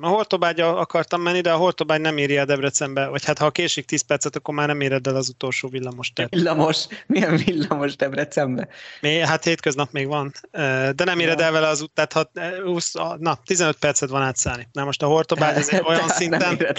A Hortobágya akartam menni, de a Hortobágy nem éri el Debrecenbe, vagy hát ha késik 10 percet, akkor már nem éred el az utolsó villamos ter. Villamos? Milyen villamos Debrecenbe? Mi, hát hétköznap még van, de nem éred el vele az út, tehát ha 20, na, 15 percet van átszállni. Na most a Hortobágy az olyan szinten... Nem,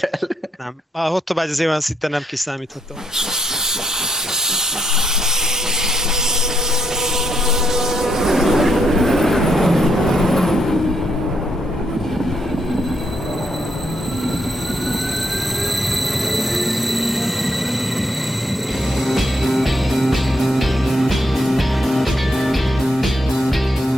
nem. A Hortobágy az olyan szinten nem kiszámítható.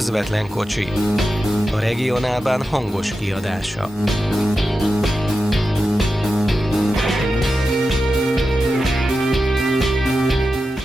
Közvetlen kocsi. A regionálban hangos kiadása.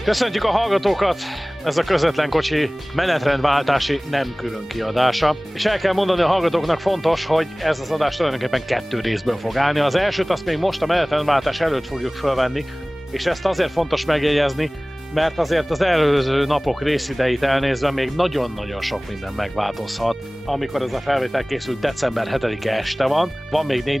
Köszöntjük a hallgatókat! Ez a közvetlen kocsi menetrendváltási nem külön kiadása. És el kell mondani a hallgatóknak fontos, hogy ez az adás tulajdonképpen kettő részből fog állni. Az elsőt azt még most a menetrendváltás előtt fogjuk fölvenni, és ezt azért fontos megjegyezni, mert azért az előző napok részideit elnézve még nagyon-nagyon sok minden megváltozhat. Amikor ez a felvétel készült december 7-e este van, van még négy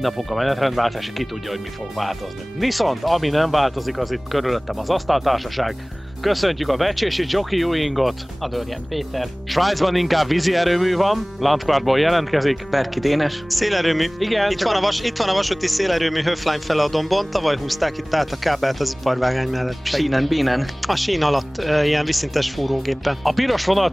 napunk a menetrendváltás, ki tudja, hogy mi fog változni. Viszont ami nem változik, az itt körülöttem az asztaltársaság, Köszöntjük a vecsési Jockey Ewingot. Adorján Péter. Svájcban inkább vízi erőmű van, Landquartból jelentkezik. Berki Dénes. Szélerőmű. Igen. Itt van, a vas, itt van a vasúti szélerőmű Höfline fele a dombon, tavaly húzták itt át a kábelt az iparvágány mellett. Sínen, bínen. A sín alatt, e, ilyen viszintes fúrógéppen. A piros vonal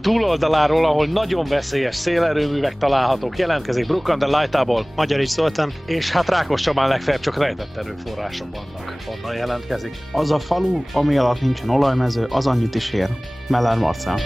túloldaláról, ahol nagyon veszélyes szélerőművek találhatók, jelentkezik Brukander Lightából. Magyar is szóltam. És hát Rákos Csabán legfeljebb csak rejtett erőforrások vannak. Onnan jelentkezik. Az a falu, ami alatt nincsen olajmező, az annyit is ér. Mellár Marcel.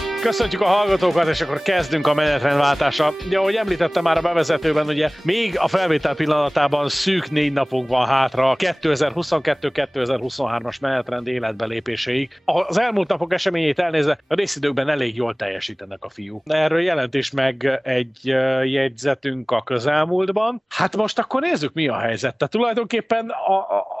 Köszöntjük a hallgatókat, és akkor kezdünk a menetrendváltásra. Ugye, ahogy említettem már a bevezetőben, ugye még a felvétel pillanatában szűk négy napunk van hátra 2022-2023-as menetrend életbelépéséig. Az elmúlt napok eseményét elnézve a részidőkben elég jól teljesítenek a fiú. Erről jelent is meg egy jegyzetünk a közelmúltban. Hát most akkor nézzük, mi a helyzet. Tehát tulajdonképpen a, a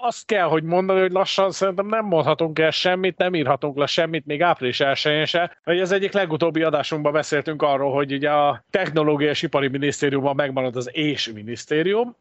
azt kell, hogy mondani, hogy lassan szerintem nem mondhatunk el semmit, nem írhatunk le semmit, még április 1 se. Hogy az egyik legutóbbi adásunkban beszéltünk arról, hogy ugye a Technológiai és Ipari Minisztériumban megmarad az és minisztérium,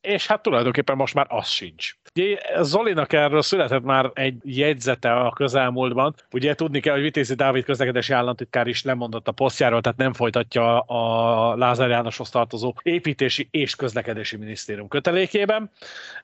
és hát tulajdonképpen most már az sincs. Zolinak erről született már egy jegyzete a közelmúltban. Ugye tudni kell, hogy Vitézi Dávid közlekedési államtitkár is lemondott a posztjáról, tehát nem folytatja a Lázár Jánoshoz tartozó építési és közlekedési minisztérium kötelékében,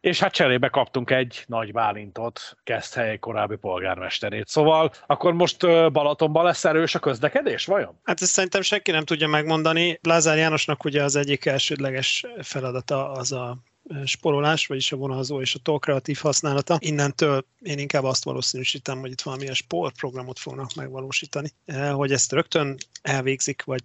és hát cserébe kaptunk egy nagy Bálintot, Keszthely korábbi polgármesterét. Szóval akkor most Balatonban lesz erős a közlekedés, vajon? Hát ezt szerintem senki nem tudja megmondani. Lázár Jánosnak ugye az egyik elsődleges feladata az a sporolás, vagyis a vonalzó és a toll kreatív használata. Innentől én inkább azt valószínűsítem, hogy itt valamilyen sportprogramot fognak megvalósítani, hogy ezt rögtön elvégzik, vagy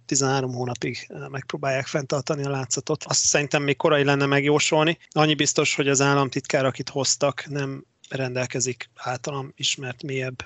13 hónapig megpróbálják fenntartani a látszatot. Azt szerintem még korai lenne megjósolni. Annyi biztos, hogy az államtitkár, akit hoztak, nem rendelkezik általam ismert mélyebb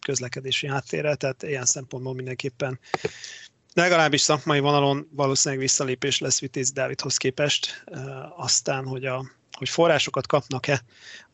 közlekedési háttérrel, tehát ilyen szempontból mindenképpen legalábbis szakmai vonalon valószínűleg visszalépés lesz Vitéz Dávidhoz képest. Aztán, hogy a hogy forrásokat kapnak-e,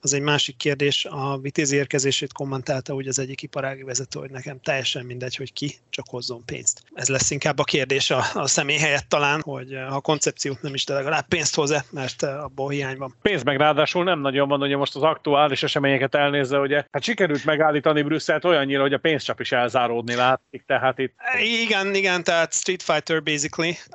az egy másik kérdés. A vitézi érkezését kommentálta úgy az egyik iparági vezető, hogy nekem teljesen mindegy, hogy ki, csak hozzon pénzt. Ez lesz inkább a kérdés a, a személy helyett talán, hogy ha a koncepciót nem is, de legalább pénzt hoz-e, mert abból hiány van. Pénz meg ráadásul nem nagyon van, ugye most az aktuális eseményeket elnézve, ugye hát sikerült megállítani Brüsszelt olyannyira, hogy a pénzcsap is elzáródni látszik, tehát itt... Igen, igen, tehát Street Fighter basically,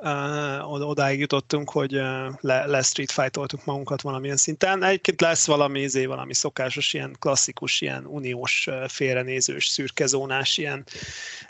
uh, odáig jutottunk, hogy uh, le, le Street Fight-oltuk magunkat valamilyen szinten. Egyébként lesz valami izé, valami szokásos, ilyen klasszikus, ilyen uniós, félrenézős, szürkezónás, ilyen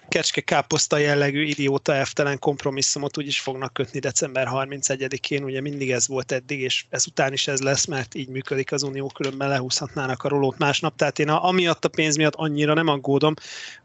kecske káposzta jellegű idióta eftelen kompromisszumot úgy is fognak kötni december 31-én, ugye mindig ez volt eddig, és ezután is ez lesz, mert így működik az unió, különben lehúzhatnának a rolót másnap, tehát én a, amiatt a pénz miatt annyira nem aggódom,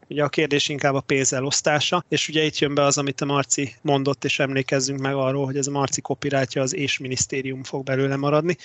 ugye a kérdés inkább a pénz elosztása, és ugye itt jön be az, amit a Marci mondott, és emlékezzünk meg arról, hogy ez a Marci kopirátja az és minisztérium fog belőle maradni,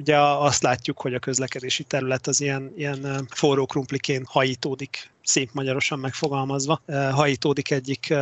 ugye azt látjuk, hogy a közlekedési terület az ilyen, ilyen forró krumpliként hajítódik, szép magyarosan megfogalmazva, hajítódik egyik,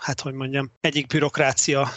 hát hogy mondjam, egyik bürokrácia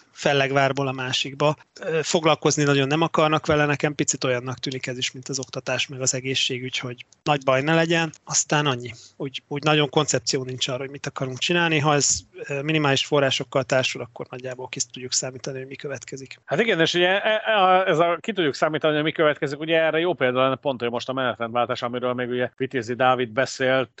fellegvárból a másikba. Foglalkozni nagyon nem akarnak vele, nekem picit olyannak tűnik ez is, mint az oktatás, meg az egészségügy, hogy nagy baj ne legyen, aztán annyi. Úgy, úgy nagyon koncepció nincs arra, hogy mit akarunk csinálni. Ha ez minimális forrásokkal társul, akkor nagyjából ki tudjuk számítani, hogy mi következik. Hát igen, és ugye e, e, ez a, ki tudjuk számítani, hogy mi következik, ugye erre jó példa lenne pont, hogy most a menetrendváltás, amiről még ugye Vitézi Dávid beszélt,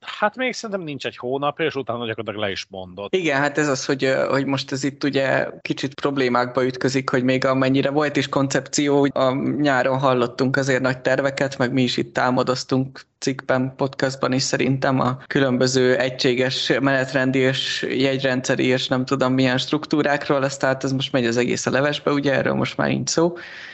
hát még szerintem nincs egy hónap, és utána gyakorlatilag le is mondott. Igen, hát ez az, hogy, hogy most ez itt ugye kicsit problémákba ütközik, hogy még amennyire volt is koncepció, a nyáron hallottunk azért nagy terveket, meg mi is itt támadoztunk cikkben, podcastban is szerintem a különböző egységes menetrendi és jegyrendszeri és nem tudom milyen struktúrákról, aztán ez most megy az egész a levesbe, ugye erről most már nincs szó.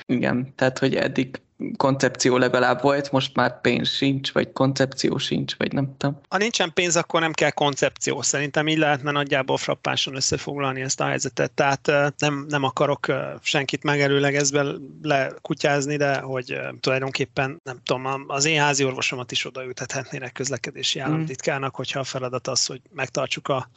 Igen, tehát hogy eddig koncepció legalább volt, most már pénz sincs, vagy koncepció sincs, vagy nem tudom. Ha nincsen pénz, akkor nem kell koncepció. Szerintem így lehetne nagyjából frappánsan összefoglalni ezt a helyzetet. Tehát nem, nem akarok senkit megelőlegezve lekutyázni, de hogy tulajdonképpen nem tudom, az én házi orvosomat is odaültethetnének közlekedési mm. államtitkárnak, hogyha a feladat az, hogy megtartsuk a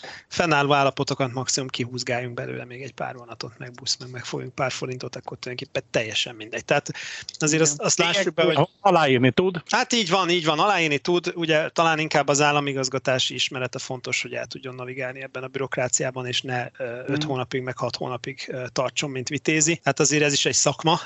fennálló állapotokat, maximum kihúzgáljunk belőle még egy pár vonatot, meg busz, meg megfogjunk pár forintot, akkor tulajdonképpen teljesen mindegy. Tehát azért azt, azt lássuk be, hogy... Aláírni tud. Hát így van, így van, aláírni tud. Ugye talán inkább az államigazgatási ismerete fontos, hogy el tudjon navigálni ebben a bürokráciában, és ne 5 mm. hónapig, meg 6 hónapig tartson, mint vitézi. Hát azért ez is egy szakma,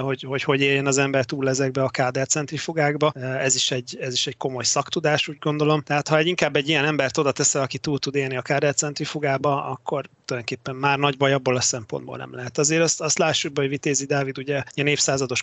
hogy hogy, hogy éljen az ember túl ezekbe a kádercentrifugákba. Ez is, egy, ez is egy komoly szaktudás, úgy gondolom. Tehát ha egy, inkább egy ilyen embert oda teszel, aki túl tud élni a kádercentrifugába, akkor tulajdonképpen már nagy baj abból a szempontból nem lehet. Azért azt, azt lássuk be, hogy Vitézi Dávid ugye ilyen évszázados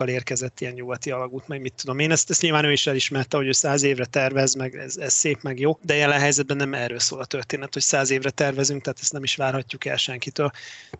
koncepciókkal érkezett ilyen nyugati alagút, meg mit tudom én. Ezt, ezt nyilván ő is elismerte, hogy ő száz évre tervez, meg ez, ez szép, meg jó, de jelen helyzetben nem erről szól a történet, hogy száz évre tervezünk, tehát ezt nem is várhatjuk el senkitől.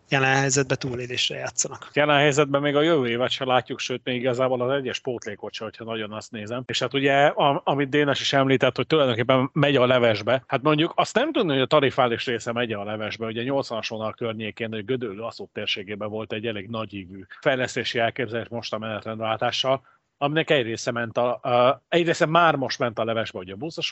Jelen helyzetben túlélésre játszanak. Jelen helyzetben még a jövő évet se látjuk, sőt, még igazából az egyes pótlékot se, hogyha nagyon azt nézem. És hát ugye, amit Dénes is említett, hogy tulajdonképpen megy a levesbe, hát mondjuk azt nem tudni, hogy a tarifális része megy a levesbe, ugye 80-as vonal környékén, hogy Gödöllő Aszót térségében volt egy elég nagy ívű fejlesztési elképzelés most a menetrendváltással, aminek egy része, ment a, a, egy része már most ment a levesbe, hogy a buszos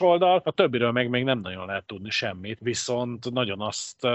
oldal, a többiről meg még nem nagyon lehet tudni semmit, viszont nagyon azt uh,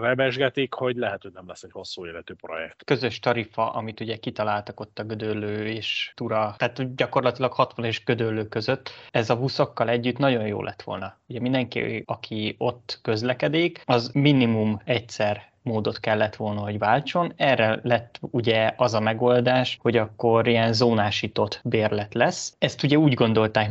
rebesgetik, hogy lehet, hogy nem lesz egy hosszú életű projekt. Közös tarifa, amit ugye kitaláltak ott a Gödöllő és Tura, tehát gyakorlatilag 60 és Gödöllő között, ez a buszokkal együtt nagyon jó lett volna. Ugye mindenki, aki ott közlekedik, az minimum egyszer módot kellett volna, hogy váltson. Erre lett ugye az a megoldás, hogy akkor ilyen zónásított bérlet lesz. Ezt ugye úgy gondolták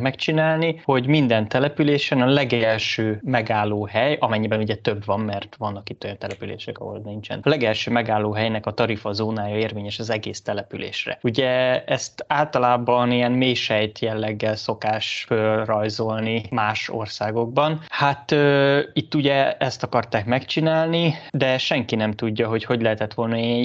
megcsinálni, hogy minden településen a legelső megállóhely, amennyiben ugye több van, mert vannak itt olyan települések, ahol nincsen. A legelső megállóhelynek a tarifa zónája érvényes az egész településre. Ugye ezt általában ilyen mélysejt jelleggel szokás fölrajzolni más országokban. Hát ö, itt ugye ezt akarták megcsinálni, de senki senki nem tudja, hogy hogy lehetett volna ilyen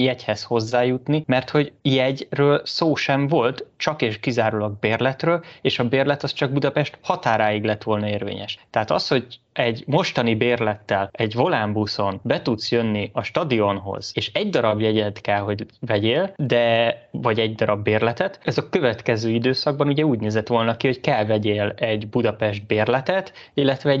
jegyhez hozzájutni, mert hogy jegyről szó sem volt, csak és kizárólag bérletről, és a bérlet az csak Budapest határáig lett volna érvényes. Tehát az, hogy egy mostani bérlettel egy volánbuszon be tudsz jönni a stadionhoz, és egy darab jegyet kell, hogy vegyél, de vagy egy darab bérletet, ez a következő időszakban ugye úgy nézett volna ki, hogy kell vegyél egy Budapest bérletet, illetve egy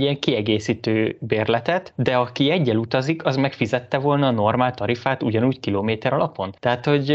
ilyen kiegészítő bérletet, de aki egyel utazik, az megfizette volna a normál tarifát ugyanúgy kilométer alapon. Tehát, hogy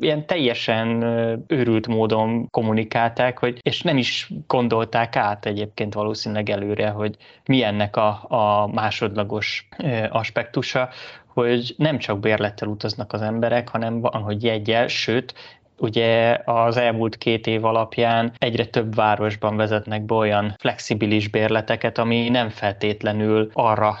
ilyen teljesen őrült módon kommunikálták, hogy, és nem is gondolták át egyébként valószínűleg előre, hogy mi ennek a, a másodlagos aspektusa, hogy nem csak bérlettel utaznak az emberek, hanem van, hogy jegyel, sőt, Ugye az elmúlt két év alapján egyre több városban vezetnek be olyan flexibilis bérleteket, ami nem feltétlenül arra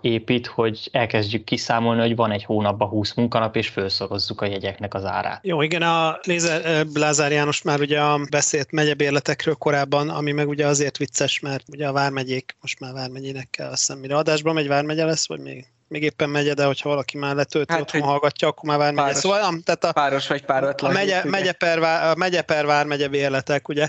épít, hogy elkezdjük kiszámolni, hogy van egy hónapban 20 munkanap, és felszorozzuk a jegyeknek az árát. Jó, igen, a Lézer, Lázár János már ugye beszélt megyebérletekről korábban, ami meg ugye azért vicces, mert ugye a vármegyék, most már vármegyének kell, azt hiszem, mire adásban megy vármegye lesz, vagy még még éppen megye, de hogyha valaki már letölti, hát, otthon hallgatja, akkor már vármegye. Páros, szóval nem, tehát a, páros vagy páratlan. A megye, megye, per, a megye per vármegye bérletek, ugye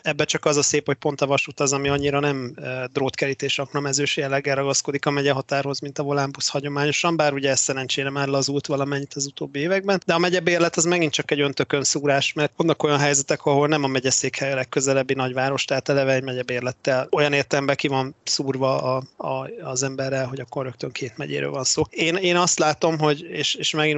ebbe csak az a szép, hogy pont a vasút az, ami annyira nem drótkerítés aknamezős jelleggel ragaszkodik a megye határhoz, mint a volánbusz hagyományosan, bár ugye ez szerencsére már lazult valamennyit az utóbbi években, de a megye bérlet az megint csak egy öntökön szúrás, mert vannak olyan helyzetek, ahol nem a megyeszékhely a legközelebbi nagyváros, tehát eleve egy megye bérlettel olyan értelemben ki van szúrva a, a, az emberrel, hogy akkor rögtön két megyéről van szó. Én, én azt látom, hogy, és, és megint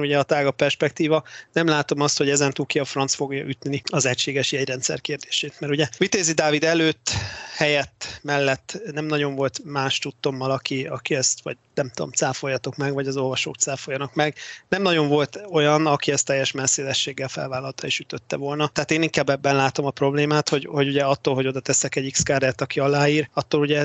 ugye a tága perspektíva, nem látom azt, hogy ezen túl ki a franc fogja ütni az egységes jegyrendszer kérdését. Mert ugye Vitézi Dávid előtt, helyett, mellett nem nagyon volt más tudtommal, aki, aki ezt, vagy nem tudom, cáfoljatok meg, vagy az olvasók cáfoljanak meg. Nem nagyon volt olyan, aki ezt teljes messzélességgel felvállalta és ütötte volna. Tehát én inkább ebben látom a problémát, hogy, hogy ugye attól, hogy oda teszek egy x aki aláír, attól ugye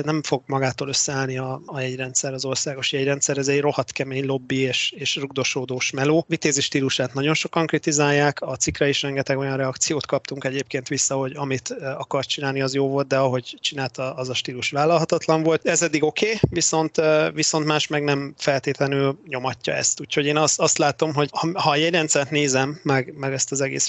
nem fog magától összeállni a, a jegyrendszer, az országos jegyrendszer, ez egy rohadt kemény lobby és, és rugdosódós meló. Vitézi stílusát nagyon sokan kritizálják, a cikre is rengeteg olyan reakciót kaptunk egyébként vissza, hogy amit akart csinálni, az jó volt, de ahogy csinálta, az a stílus vállalhatatlan volt. Ez eddig oké, okay, viszont, viszont más meg nem feltétlenül nyomatja ezt. Úgyhogy én azt, azt látom, hogy ha, ha a jegyrendszert nézem, meg, meg ezt az egész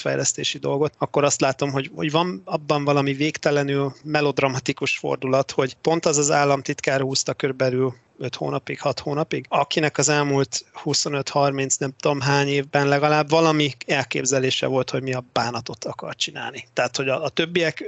fejlesztési dolgot, akkor azt látom, hogy, hogy van abban valami végtelenül melodramatikus fordulat, hogy pont az az államtitkár húzta körülbelül 5 hónapig, 6 hónapig, akinek az elmúlt 25-30 nem tudom hány évben legalább valami elképzelése volt, hogy mi a bánatot akar csinálni. Tehát, hogy a, a többiek,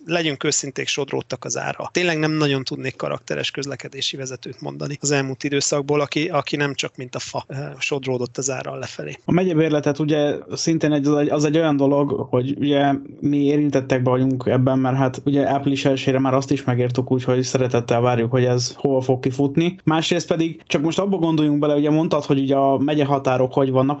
legyünk őszinték, sodródtak az ára. Tényleg nem nagyon tudnék karakteres közlekedési vezetőt mondani az elmúlt időszakból, aki, aki nem csak mint a fa sodródott az ára lefelé. A megyebérletet ugye szintén egy, az, egy, az egy olyan dolog, hogy ugye mi érintettek vagyunk ebben, mert hát ugye április elsőre már azt is megértük úgy, hogy szeretettel várjuk, hogy ez hova fog kifutni, jutni. Másrészt pedig csak most abba gondoljunk bele, ugye mondtad, hogy ugye a megye határok hogy vannak,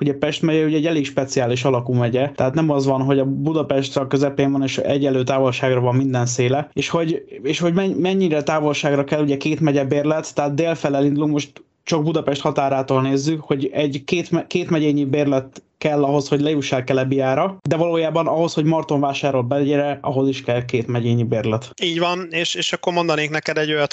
ugye Pest megye ugye egy elég speciális alakú megye, tehát nem az van, hogy a Budapest a közepén van, és egyelő távolságra van minden széle, és hogy, és hogy mennyire távolságra kell ugye két megye bérlet, tehát délfelel indulunk, most csak Budapest határától nézzük, hogy egy két, két megyényi bérlet kell ahhoz, hogy lejussál Kelebiára, de valójában ahhoz, hogy Martonvásárról begyere, ahhoz is kell két megyényi bérlet. Így van, és, és akkor mondanék neked egy olyat,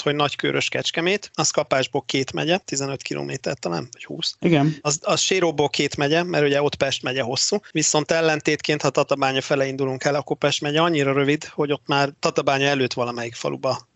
hogy Nagykőrös Kecskemét, az kapásból két megye, 15 km talán, vagy 20. Igen. Az, az Séróból két megye, mert ugye ott Pest megye hosszú, viszont ellentétként, ha Tatabánya fele indulunk el, akkor Pest megye annyira rövid, hogy ott már Tatabánya előtt valamelyik faluba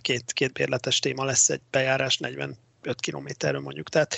két, két bérletes téma lesz egy bejárás 40 5 kilométerről mondjuk. Tehát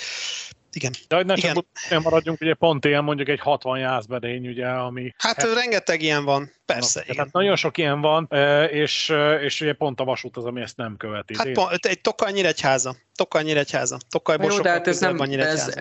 igen. De hogy ne csak igen. maradjunk, ugye pont ilyen mondjuk egy 60 jászbedény, ugye, ami... Hát he- rengeteg ilyen van, persze. Na, tehát nagyon sok ilyen van, és, és ugye pont a vasút az, ami ezt nem követi. Hát pont, egy Tokaj Nyíregyháza. Tokaj Nyíregyháza. Tokajból Jó, de hát ez nem, ez,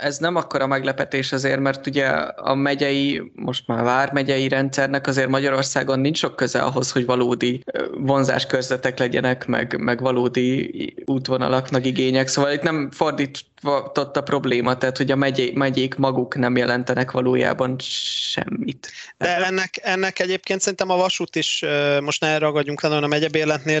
ez nem akkora meglepetés azért, mert ugye a megyei, most már vármegyei rendszernek azért Magyarországon nincs sok köze ahhoz, hogy valódi vonzáskörzetek legyenek, meg, meg valódi útvonalaknak igények, szóval itt nem fordított a probléma, tehát hogy a megyé, megyék maguk nem jelentenek valójában semmit. De ennek, ennek egyébként szerintem a vasút is, most ne ragadjunk le a megyebérletnél,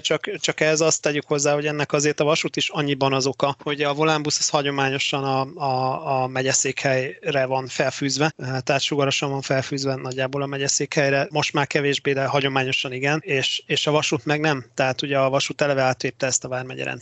csak, csak ez azt tegyük hozzá, hogy ennek azért a vasút is annyiban az oka, hogy a volánbusz az hagyományosan a, a, a megyeszékhelyre van felfűzve, tehát sugarasan van felfűzve nagyjából a megyeszékhelyre, most már kevésbé, de hagyományosan igen, és, és a vasút meg nem. Tehát ugye a vasút eleve átvépte ezt a vármegye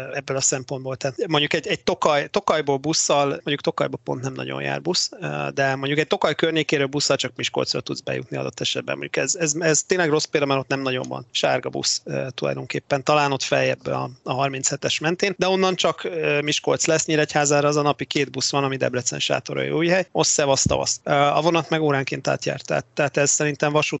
ebből a szempontból. Tehát mondjuk egy, egy Tokaj, Tokajból busszal, mondjuk Tokajból pont nem nagyon jár busz, de mondjuk egy Tokaj környékéről busszal csak Miskolcra tudsz bejutni adott esetben. Mondjuk ez, ez, ez tényleg rossz példa, mert ott nem nagyon van sárga busz tulajdonképpen. Talán ott feljebb a, a 37-es mentén, de onnan csak Miskolc lesz, Nyíregyházára az a napi két busz van, ami Debrecen sátora jó hely, ossz tavasz. A vonat meg óránként átjár, tehát, tehát ez szerintem vasút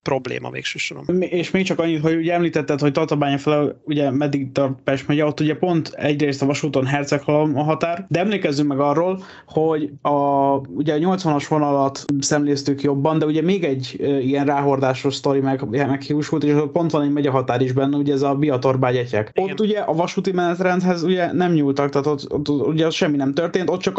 probléma végső. És még csak annyit, hogy ugye említetted, hogy Tatabánya fel, ugye meddig tart Pest megye, ott ugye pont egyrészt a vasúton Herceghalom a határ, de emlékezzünk meg arról, hogy a, ugye a 80-as vonalat szemléztük jobban, de ugye még egy e, ilyen ráhordásos sztori meg, meghiúsult, és pont van egy megye határ is benne, ugye ez a Biatorbágyegyek. Ott ugye a vasúti menetrendhez ugye nem nyúltak, tehát ott, ott, ugye ott semmi nem történt, ott csak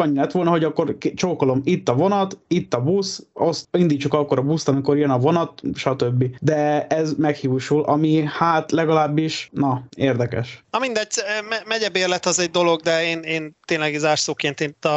annyi lett volna, hogy akkor csókolom, itt a vonat, itt a busz, azt indítsuk akkor a buszt, amikor jön a vonat, stb. De ez meghiúsul, ami hát legalábbis, na, érdekes. Na mindegy, me- megyebérlet az egy dolog, de én, én tényleg zárszóként én a,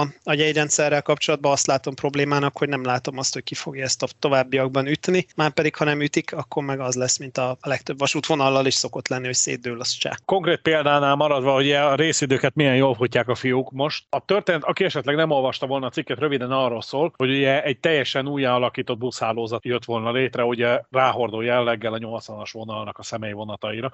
a, a jegyrendszerrel kapcsolatban azt látom problémának, hogy nem látom azt, hogy ki fogja ezt a továbbiakban ütni, már pedig ha nem ütik, akkor meg az lesz, mint a, legtöbb vasútvonallal is szokott lenni, hogy szétdől az csá. Konkrét példánál maradva, hogy a részidőket milyen jól futják a fiúk most. A történet, aki esetleg nem olvasta volna a cikket, röviden arról szól, hogy ugye egy teljesen újjáalakított buszhálózat jött volna létre, ugye ráhordó jelleggel a 80-as vonalnak a személyvonataira,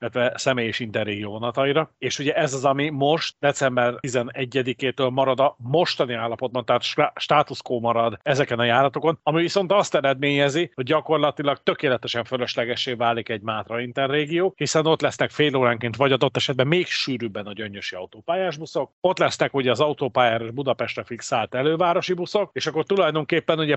illetve személy és interrégió vonataira. És ugye ez az, ami most december 10 11-től marad a mostani állapotban, tehát status quo marad ezeken a járatokon, ami viszont azt eredményezi, hogy gyakorlatilag tökéletesen fölöslegesé válik egy Mátra interrégió, hiszen ott lesznek fél óránként vagy adott esetben még sűrűbben a gyöngyösi autópályás buszok, ott lesznek ugye az autópályára Budapestre fixált elővárosi buszok, és akkor tulajdonképpen ugye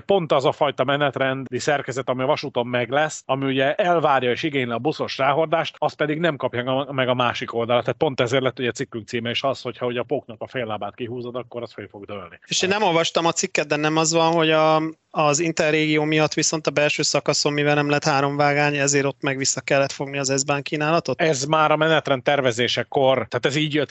pont az a fajta menetrendi szerkezet, ami a vasúton meg lesz, ami ugye elvárja és igényli a buszos ráhordást, azt pedig nem kapja meg a másik oldalat. Tehát pont ezért lett ugye a cikkünk címe is az, hogyha ugye a póknak a fél lábát kihúzod, akkor az fel fog dőlni. És én nem olvastam a cikket, de nem az van, hogy a, az interrégió miatt viszont a belső szakaszon, mivel nem lett három vágány, ezért ott meg vissza kellett fogni az S-bán kínálatot? Ez már a menetrend tervezésekor, tehát ez így jött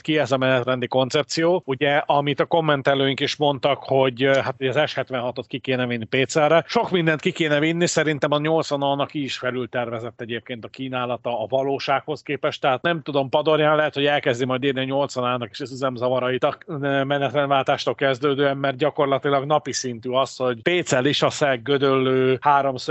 ki, ez a menetrendi koncepció. Ugye, amit a kommentelőink is mondtak, hogy hát az S76-ot ki kéne vinni PC-re. Sok mindent ki kéne vinni, szerintem a 80 annak is felül tervezett egyébként a kínálata a valósághoz képest, tehát nem tudom, Padorján lehet, hogy elkezdi majd írni a 80-ának is az üzemzavarait a menetrendváltástól kezdődően, mert gyakorlatilag napi szintű az, hogy PC Lisaszeg, Gödöllő,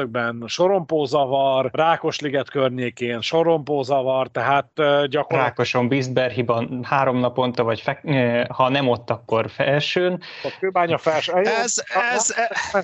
háromszögben sorompózavar, Rákosliget környékén sorompózavar, tehát gyakorlatilag... Rákoson, Biszberhiban három naponta, vagy fe... ha nem ott, akkor felsőn. A kőbánya felső. Ez, ez,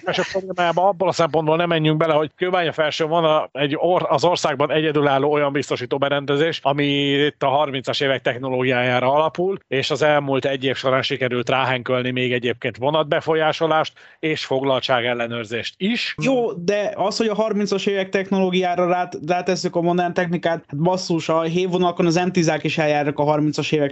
ez, abból a szempontból nem menjünk bele, hogy kőbánya felső van a, egy or, az országban egyedülálló olyan biztosító berendezés, ami itt a 30-as évek technológiájára alapul, és az elmúlt egy év során sikerült ráhenkölni még egyébként vonatbefolyásolást és foglaltság ellenőrzést is. Jó, de az, hogy a 30-as évek technológiára rát, rátesszük a modern technikát, hát basszus, a hévonalakon az m 10 is eljárnak a 30-as évek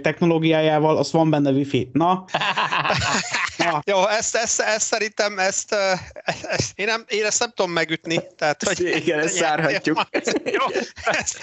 technológiájával, az van benne wifi. Na? Na. Jó, ezt, ezt, ezt szerintem, ezt, ezt, én, nem, én ezt nem tudom megütni. Tehát, hogy igen, ezt zárhatjuk. Jó, ezt,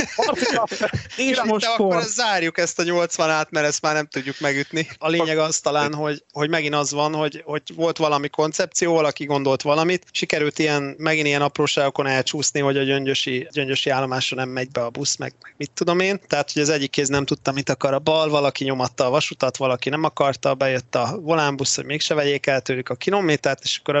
és most akkor zárjuk ezt a 80 át, mert ezt már nem tudjuk megütni. A lényeg az talán, hogy, hogy megint az van, hogy, hogy volt valami koncepció, valaki gondolt valamit, sikerült ilyen, megint ilyen apróságokon elcsúszni, hogy a gyöngyösi, gyöngyösi állomásra nem megy be a busz, meg, meg mit tudom én. Tehát, hogy az egyik kéz nem tudta, mit akar a bal, valaki nyomatta a vasutat, valaki nem akarta, bejött a volánbusz, hogy mégse vegyék el tőlük a kilométert, és akkor a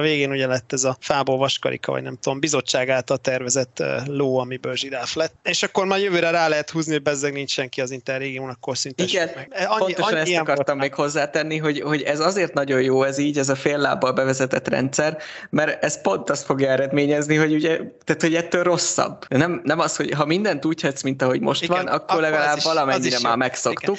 végén ugye lett ez a fából vaskarika, vagy nem tudom, bizottság által tervezett ló, amiből zsiráf lett. És akkor már jövőre rá lehet húzni, hogy bezzeg nincs senki az interrégiónak, akkor szinte Igen, meg. Annyi, pontosan annyi ezt akartam még hozzátenni, hogy, hogy ez azért nagyon jó ez így, ez a fél lábbal bevezetett rendszer, mert ez pont azt fogja eredményezni, hogy ugye, tehát hogy ettől rosszabb. Nem, nem az, hogy ha mindent úgy hetsz, mint ahogy most Igen, van, akkor, akkor legalább is, valamennyire már megszoktuk,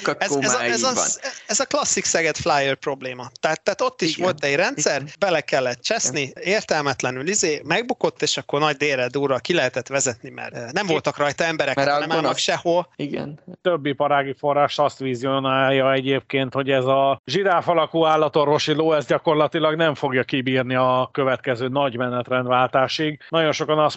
Igen. akkor ez, már ez, ez, így az, van. Ez a klasszik Szeged Flyer probléma. Tehát, tehát ott is Igen. volt egy rendszer, Igen. bele kellett cseszni, értelmetlenül izé, megbukott, és akkor nagy délre durra ki lehetett vezetni, mert nem voltak rajta emberek, mert nem állnak sehol. Igen. Többi parági forrás azt vizionálja egyébként, hogy ez a zsiráf alakú állatorvosi ló, ez gyakorlatilag nem fogja kibírni a következő nagy menetrendváltásig. Nagyon sokan azt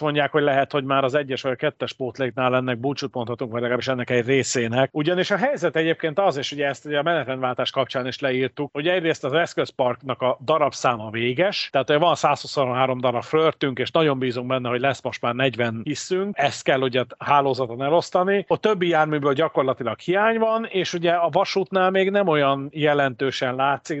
mondják, hogy lehet, hogy már az egyes vagy a kettes pótléknál ennek búcsút mondhatunk, vagy legalábbis ennek egy részének. Ugyanis a helyzet egyébként az, és ugye ezt ugye a menetrendváltás kapcsán is leírtuk, hogy egyrészt az eszközparknak a darabszáma véges, tehát van 123 darab flörtünk, és nagyon bízunk benne, hogy lesz most már 40 hiszünk. Ezt kell ugye hálózaton elosztani. A többi járműből gyakorlatilag hiány van, és ugye a vasútnál még nem olyan jelentősen látszik,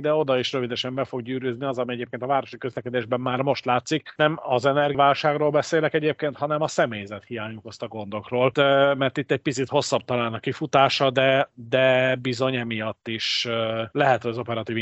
de oda is rövidesen be fog gyűrűzni az, ami egyébként a városi közlekedésben már most látszik. Nem az energiválságról beszélek egyébként, hanem a személyzet hiány okozta gondokról, mert itt egy picit hosszabb talán a kifutása, de, de bizony emiatt is lehet az operatív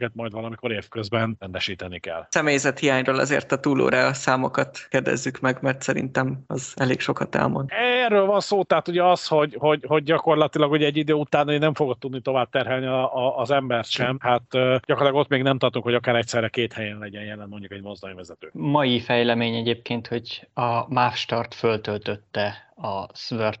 intézkedéseket majd valamikor évközben rendesíteni kell. Személyzet hiányról azért a túlóra számokat kedezzük meg, mert szerintem az elég sokat elmond. Erről van szó, tehát ugye az, hogy, hogy, hogy gyakorlatilag ugye egy idő után nem fogod tudni tovább terhelni a, a, az embert sem. Hát gyakorlatilag ott még nem tartunk, hogy akár egyszerre két helyen legyen jelen mondjuk egy mozdonyvezető. Mai fejlemény egyébként, hogy a MÁV-start föltöltötte a Sword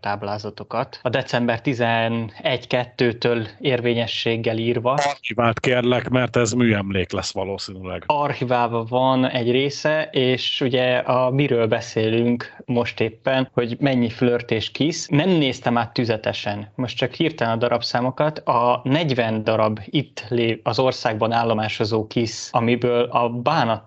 táblázatokat. A december 11-2-től érvényességgel írva. Archivált kérlek, mert ez műemlék lesz valószínűleg. Archiválva van egy része, és ugye a miről beszélünk most éppen, hogy mennyi flört és kisz. Nem néztem át tüzetesen, most csak hirtelen a darabszámokat. A 40 darab itt lév, az országban állomásozó kisz, amiből a bánat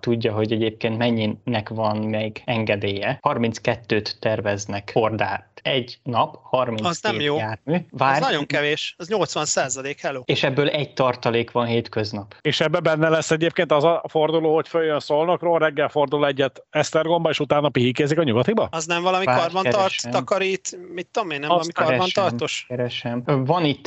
tudja, hogy egyébként mennyinek van még engedélye. 32-t terveznek hordát egy nap, 32 Az nem jó. jármű. Ez Várj, nagyon kevés, az 80 százalék, hello. és ebből egy tartalék van hétköznap. És ebbe benne lesz egyébként az a forduló, hogy följön Szolnokról, reggel fordul egyet Esztergomba, és utána pihikézik a nyugatiba? Az nem valami Várj, karvantart, keresem. takarít, mit tudom én, nem Azt valami karbantartos? Keresem. Van itt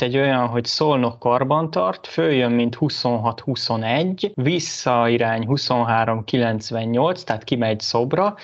egy olyan, hogy Szolnok karbantart, följön, mint 26-21, visszairány 23-98, tehát kimegy szobra,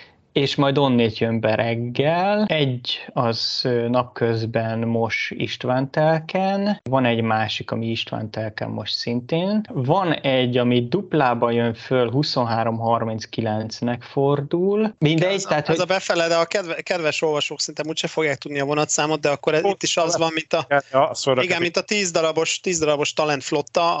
és majd onnét jön be reggel. Egy az napközben most István telken, van egy másik, ami István telken most szintén. Van egy, ami duplába jön föl, 23-39-nek fordul. Mindegy, Ez, tehát ez hogy a befele, de a kedve, kedves olvasók szerintem úgyse fogják tudni a vonatszámot, de akkor ez, itt is az van, mint a, Ja, igen, mint a 10 darabos, 10 darabos talent flotta,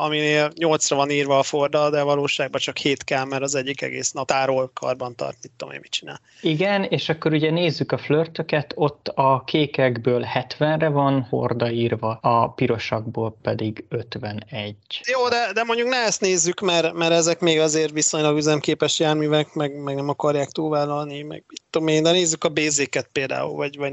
aminél 8-ra van írva a forda, de valóságban csak 7 kell, mert az egyik egész nap tárol karbantart, mit tudom én, mit csinál. Igen, és akkor ugye nézzük a flörtöket, ott a kékekből 70-re van horda írva, a pirosakból pedig 51. Jó, de, de mondjuk ne ezt nézzük, mert, mert ezek még azért viszonylag üzemképes járművek, meg, meg nem akarják túlvállalni, meg mit tudom én, de nézzük a bézéket például, vagy, vagy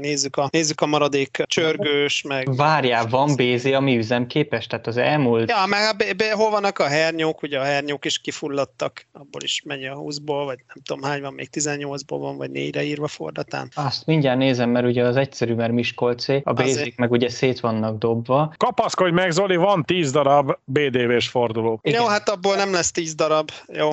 nézzük, a, nézzük a maradék csörgős, meg... Várjál, van BZ, ami üzemképes? Tehát az elmúlt... Ja, meg a, be, hol vannak a hernyók, ugye a hernyók is kifulladtak, abból is mennyi a 20-ból, vagy nem tudom hány van, még 18-ból van, vagy 4-re írva fordatán. Azt mindjárt nézem, mert ugye az egyszerű, mert Miskolcé, a Azért. bézik meg ugye szét vannak dobva. Kapaszkodj meg, Zoli, van 10 darab BDV-s forduló. Igen. Jó, hát abból nem lesz 10 darab. Jó,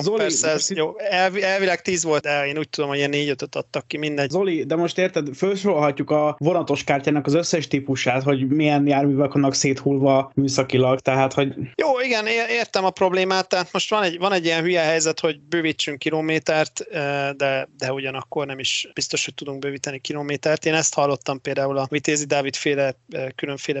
Zoli, persze, ez, jó. Elvi, elvileg 10 volt, de én úgy tudom, hogy ilyen 4 5 adtak ki, mindegy. Zoli, de most érted, felsorolhatjuk a vonatos kártyának az összes típusát, hogy milyen járművek vannak széthullva műszakilag, tehát hogy Jó, igen, értem a problémát, tehát most van egy, van egy ilyen hülye helyzet, hogy bővítsünk kilométert, eh, de, de ugyanakkor nem is biztos, hogy tudunk bővíteni kilométert. Én ezt hallottam például a Vitézi Dávid féle eh, különféle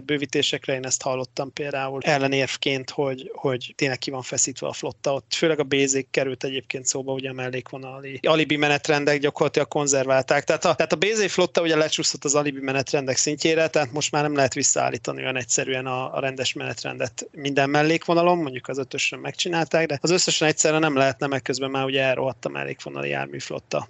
bővítésekre, én ezt hallottam például ellenérvként, hogy, hogy tényleg ki van feszítve a flotta. Ott főleg a bézék került egyébként szóba, ugye a mellékvonali alibi menetrendek gyakorlatilag konzerválták. Tehát a, tehát a BZ flotta ugye lecsúszott az alibi menetrendek szintjére, tehát most már nem lehet visszaállítani olyan egyszerűen a, a rendes menetrendet minden mellékvonalon, mondjuk az ötösön megcsinálták, de az összesen egyszerre nem lehetne, meg közben már ugye elrohadt a mellékvonali járműflotta.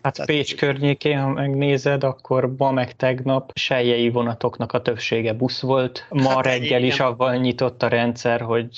Hát Tehát- Pécs környékén, ha megnézed, akkor ma meg tegnap seljei vonatoknak a többsége busz volt. Ma Hát reggel igen. is avval nyitott a rendszer, hogy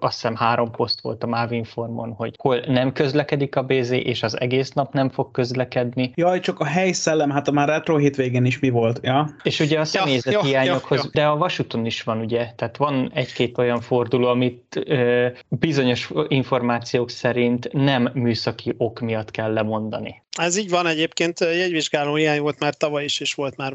azt hiszem három poszt volt a Mávinformon, hogy hol nem közlekedik a BZ, és az egész nap nem fog közlekedni. jaj, csak a helyszellem, hát a már retro hétvégén is mi volt, ja? És ugye a személyzet ja, hiányokhoz, ja, ja. de a vasúton is van ugye, tehát van egy-két olyan forduló, amit ö, bizonyos információk szerint nem műszaki ok miatt kell lemondani. Ez így van egyébként, jegyvizsgáló hiány volt már tavaly is, és volt már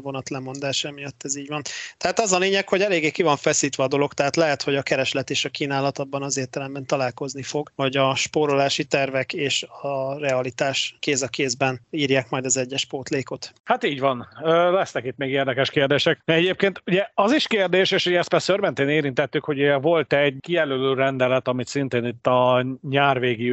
vonatlemondás emiatt, ez így van. Tehát az a lényeg, hogy eléggé ki van feszítve a dolog, tehát lehet, hogy a kereslet és a kínálat abban az értelemben találkozni fog, hogy a spórolási tervek és a realitás kéz a kézben írják majd az egyes pótlékot. Hát így van. Lesznek itt még érdekes kérdések. Egyébként ugye az is kérdés, és ugye ezt már szörmentén érintettük, hogy volt egy kijelölő rendelet, amit szintén itt a nyárvégi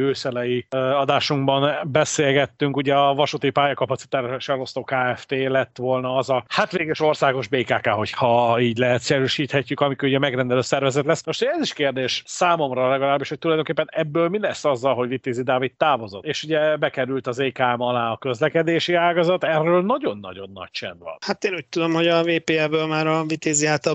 őszelei adásunkban beszélgettünk, ugye a vasúti pályakapacitás elosztó KFT lett volna az a hát véges országos BKK, hogyha így leegyszerűsíthetjük, amikor ugye megrendelő szervezet lesz. Most ez is kérdés számomra legalábbis, hogy tulajdonképpen ebből mi lesz azzal, hogy Vitézi Dávid távozott. És ugye bekerült az EKM alá a közlekedési ágazat, erről nagyon-nagyon nagy csend van. Hát én úgy tudom, hogy a VPL-ből már a Vitézi által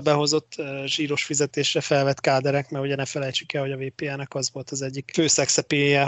behozott eh, zsíros fizetésre felvett káderek, mert ugye ne felejtsük el, hogy a VPL-nek az volt az egyik fő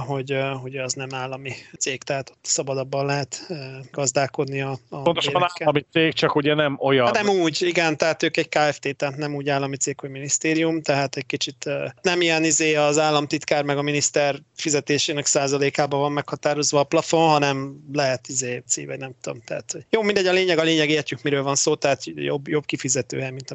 hogy, hogy az nem állami cég, tehát ott szabadabban lehet eh, gazdálkodni a, a bérekkel. állami cég, csak ugye nem olyan. Hát nem úgy, igen, tehát ők egy KFT, tehát nem úgy állami cég, hogy minisztérium, tehát egy kicsit eh, nem ilyen izé az államtitkár meg a miniszter fizetésének százalékában van meghatározva a plafon, hanem lehet izé C, vagy nem tudom. Tehát, jó, mindegy, a lényeg, a lényeg, értjük, miről van szó, tehát jobb, jobb kifizetőhely, mint a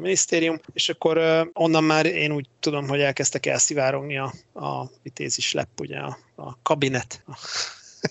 minisztérium, és akkor eh, onnan már én úgy tudom, hogy elkezdtek elszivárogni a, a vitézis lep, ugye a, a kabinet,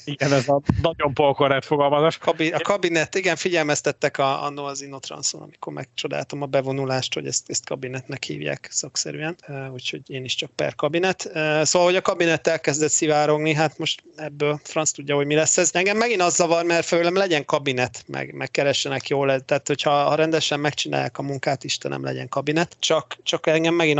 Igen, ez a nagyon polkorrekt fogalmazás. Kabi, a kabinet, igen, figyelmeztettek a, annó az Innotranszon, amikor megcsodáltam a bevonulást, hogy ezt, ezt kabinetnek hívják szakszerűen, úgyhogy én is csak per kabinet. Szóval, hogy a kabinet elkezdett szivárogni, hát most ebből franc tudja, hogy mi lesz ez. Engem megint az zavar, mert főlem legyen kabinet, meg, meg keressenek jól, tehát hogyha ha rendesen megcsinálják a munkát, Istenem legyen kabinet, csak, csak engem megint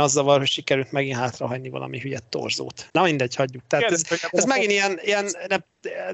az zavar, hogy sikerült megint hátrahagyni valami hülyet torzót. Na mindegy, hagyjuk. Tehát ez, ez megint ilyen, ilyen nem,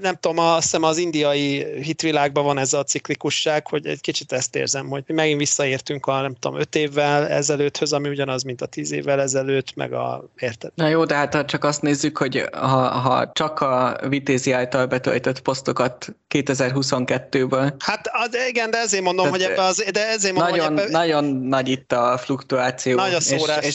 nem tudom, azt hiszem az indiai hitvilágban van ez a ciklikusság, hogy egy kicsit ezt érzem, hogy megint visszaértünk a nem tudom, öt évvel ezelőtthöz, ami ugyanaz, mint a tíz évvel ezelőtt, meg a érted. Na jó, de hát ha csak azt nézzük, hogy ha, ha csak a Vitézi által betöltött posztokat 2022-ből. Hát de igen, de ezért mondom, Tehát hogy ebbe az, de ezért mondom, nagyon, hogy ebbe... nagyon nagy itt a fluktuáció. Nagy a szórás. És, és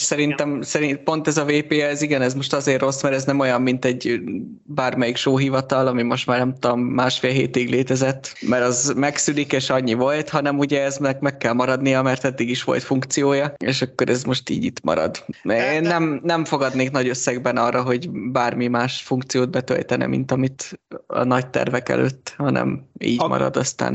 szerintem szerint, pont ez a VP, ez igen, ez most azért rossz, mert ez nem olyan, mint egy bármelyik sóhivatal, ami most már nem tudom, másfél hétig létezett, mert az megszűnik, és annyi volt, hanem ugye ez meg, meg kell maradnia, mert eddig is volt funkciója, és akkor ez most így itt marad. Én nem, nem fogadnék nagy összegben arra, hogy bármi más funkciót betöltene, mint amit a nagy tervek előtt, hanem így Ak- marad, aztán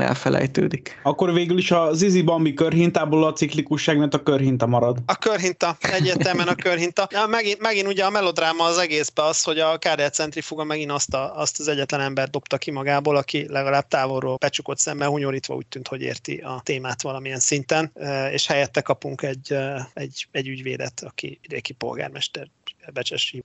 elfelejtődik. Akkor végül is a Zizi Bambi körhintából a ciklikusság, mert a körhinta marad. A körhinta, egyértelműen a körhinta. Ja, megint, megint ugye a melodráma az egészben az, hogy a KDL centrifuga megint azt, a, azt az egyetlen ember dobta ki magából, aki legalább távolról becsukott szemmel hunyorítva úgy tűnt, hogy érti a témát valamilyen szinten, és helyette kapunk egy, egy, egy ügyvédet, aki vidéki polgármester becsesi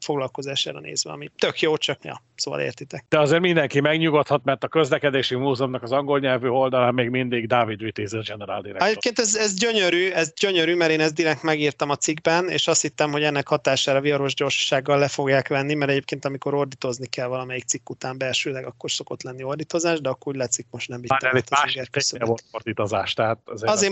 foglalkozására nézve, ami tök jó, csak ja, szóval értitek. De azért mindenki megnyugodhat, mert a közlekedési múzeumnak az angol nyelvű oldalán még mindig David Vitéz a general director. Egyébként ez, ez gyönyörű, ez gyönyörű, mert én ezt direkt megírtam a cikkben, és azt hittem, hogy ennek hatására viharos gyorsasággal le fogják venni, mert egyébként amikor ordítozni kell valamelyik cikk után belsőleg, akkor szokott lenni ordítozás, de akkor úgy látszik, most nem vittem át az inger küszöböt. Ordítozás, tehát azért, azért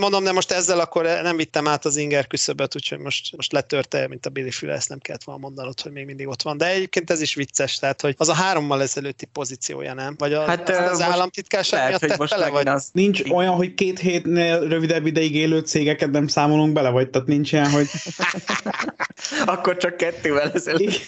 mondom, de most ezzel akkor nem vittem át az inger küszöböt, úgyhogy most, most letörte, mint a Billy Füle, ezt nem kellett volna mondanod, hogy még mindig ott van. De egyébként ez is vicces, tehát hogy az a hárommal ezelőtti pozíciója, nem? Vagy a, hát, az, az államtitkárság miatt tett bele, vagy? Az... Nincs olyan, hogy két hétnél rövidebb ideig élő cégeket nem számolunk bele, vagy tehát nincs ilyen, hogy... Akkor csak kettővel ezelőtt.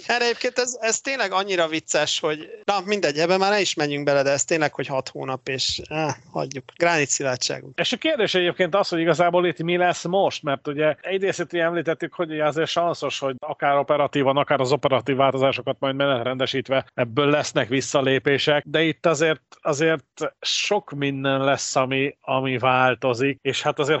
Erre egyébként ez, ez tényleg annyira vicces, hogy na mindegy, ebben már ne is menjünk bele, de ez tényleg, hogy hat hónap, és eh, hagyjuk. Gránit szilárdságunk. És a kérdés egyébként az, hogy igazából itt mi lesz most, mert ugye egyrészt említettük, hogy azért sanszos, hogy akár operatívan, akár az operatív változásokat majd menetrendesítve ebből lesznek visszalépések, de itt azért, azért sok minden lesz, ami, ami változik, és hát azért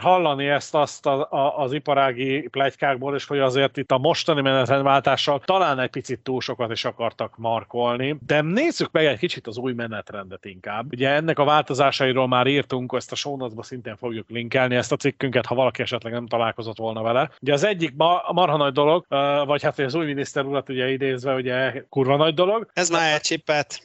hallani ezt azt a, a, az iparági plegykákból, és hogy azért itt a mostani menetrendváltással talán egy picit túl sokat is akartak markolni, de nézzük meg egy kicsit az új menetrendet inkább. Ugye ennek a változásairól már írtunk, ezt a show szintén fogjuk linkelni ezt a cikkünket, ha valaki esetleg nem találkozott volna vele. Ugye az egyik ma, marha nagy dolog, vagy hát az új miniszter urat ugye idézve, ugye kurva nagy dolog. Ez már elcsipett.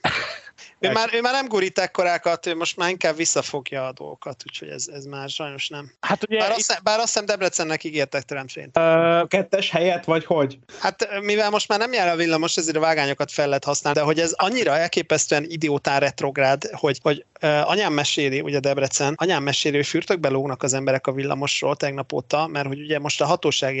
Ő már, ő már nem gurít ekkorákat, ő most már inkább visszafogja a dolgokat, úgyhogy ez, ez már sajnos nem. Hát ugye bár, itt... azt, bár azt hiszem Debrecennek ígértek teremtvényt. Uh, kettes helyet, vagy hogy? Hát mivel most már nem jár a villamos, ezért a vágányokat fel lehet használni, de hogy ez annyira elképesztően idiótán retrográd, hogy, hogy uh, anyám meséli, ugye Debrecen, anyám meséli, hogy fürtökbe lógnak az emberek a villamosról tegnap óta, mert hogy ugye most a hatósági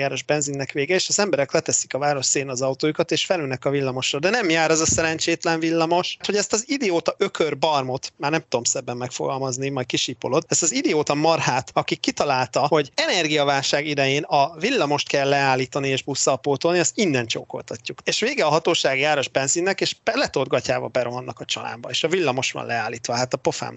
áras benzinnek vége, és az emberek leteszik a város szén az autójukat, és felülnek a villamosra. De nem jár az a szerencsétlen villamos, hogy ezt az idióta ökör barmot, már nem tudom szebben megfogalmazni, majd kisípolod, ezt az idióta marhát, aki kitalálta, hogy energiaválság idején a villamost kell leállítani és busszal pótolni, azt innen csókoltatjuk. És vége a hatósági áras benzinnek, és peletotgatjával berohannak a csalámba, és a villamos van leállítva, hát a pofám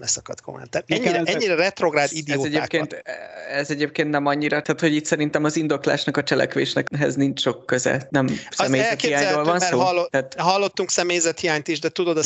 leszakadt komment. Ennyire, ennyire retrográd idióták. Ez egyébként, ez egyébként nem annyira, tehát hogy itt szerintem az indoklásnak a cselekvésnek ehhez nincs sok köze, nem személyzethiányról van szó. Hallott, tehát... Hallottunk személyzethiányt is, de tudod, a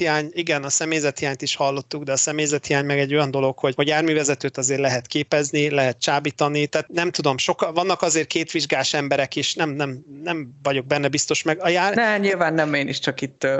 személyzethiány, igen, a személyzethiányt is hallottuk, de a személyzethiány meg egy olyan dolog, hogy, hogy járművezetőt azért lehet képezni, lehet csábítani, tehát nem tudom, soka, vannak azért kétvizsgás emberek is, nem, nem, nem vagyok benne biztos meg. A jár... Ne, nyilván nem, én is csak itt uh,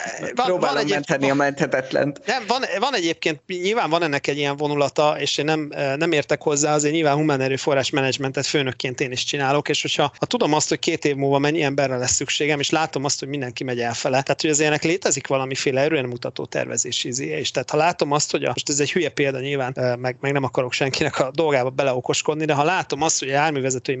van, próbálom van menteni a menthetetlent. Nem, van, van egyébként, nyilván van ennek egy ilyen vonulata, és én nem, nem értek hozzá, azért nyilván humán erőforrás menedzsmentet főnökként én is csinálok, és hogyha ha tudom azt, hogy két év múlva mennyi emberre lesz szükségem, és látom azt, hogy mindenki megy elfele, tehát hogy azért ennek létezik valamiféle erően mutató tervezési izéje is. Tehát ha látom azt, hogy a, most ez egy hülye példa nyilván, meg, meg nem akarok senkinek a dolgába beleokoskodni, de ha látom azt, hogy a járművezetőim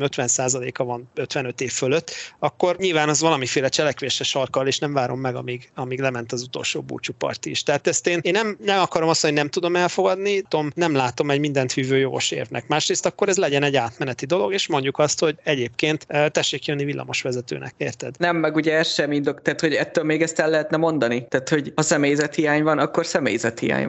50%-a van 55 év fölött, akkor nyilván az valamiféle cselekvésre sarkal, és nem várom meg, amíg, amíg lement az utolsó búcsúparti is. Tehát ezt én, én nem, nem akarom azt, hogy nem tudom elfogadni, tudom, nem látom egy mindent hívő jogos érvnek. Másrészt akkor ez legyen egy átmeneti dolog, és mondjuk azt, hogy egyébként tessék jönni villamosvezetőnek, érted? Nem, meg ugye ez sem indok, tehát hogy ettől még ezt el lehetne mondani. Tehát, hogy az személyzethiány van, akkor személyzethiány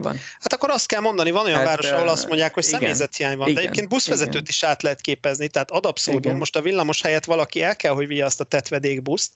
van. Hát akkor azt kell mondani, van olyan hát, város, ahol azt mondják, hogy igen, személyzethiány van, igen, de egyébként buszvezetőt igen. is át lehet képezni, tehát ad abszurdum. Most a villamos helyett valaki el kell, hogy vigye azt a tetvedék buszt.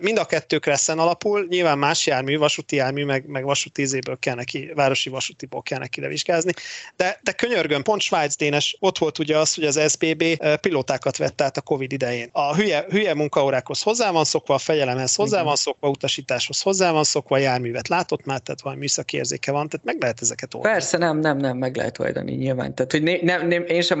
Mind a kettő Kresszen alapul, nyilván más jármű, vasúti jármű, meg, meg vasúti ízéből kell neki, városi vasútiból kell neki levizsgázni. De, de könyörgön, pont Svájc Dénes, ott volt ugye az, hogy az SBB pilótákat vett át a Covid idején. A hülye, hülye munkaórákhoz hozzá van szokva, a fegyelemhez hozzá Igen. van szokva, utasításhoz hozzá van szokva, a járművet látott már, tehát valami műszaki érzéke van, tehát meg lehet ezeket oldani. Persze, nem, nem, nem, meg lehet oldani nyilván. Tehát, hogy nem, nem, én sem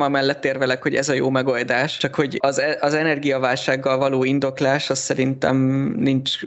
amellett érvelek, hogy ez a jó megoldás, csak hogy az, az energiaválsággal való indoklás, az szerintem nincs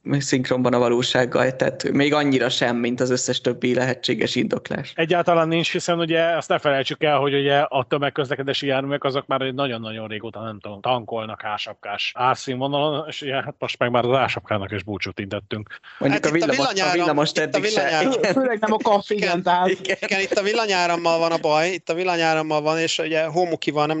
szinkronban a valósággal, tehát még annyira sem, mint az összes többi lehetséges indoklás. Egyáltalán nincs, hiszen ugye azt ne felejtsük el, hogy ugye a tömegközlekedési járművek azok már egy nagyon-nagyon régóta nem tudom, tankolnak ásapkás árszínvonalon, és ugye, hát most meg már az ásapkának is búcsút intettünk. Mondjuk Hát a itt a villamos, a villanyáram- villamos itt a eddig se. villanyáram- Igen. Főleg nem a kaffi, igen, Igen. Igen, itt a villanyárammal van a baj, itt a villanyárammal van, és ugye homukival nem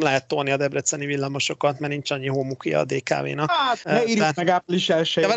lehet tolni a debreceni villamosokat, mert nincs annyi homuki a DKV-nak. hát ne de- írjuk meg április De elsőjén.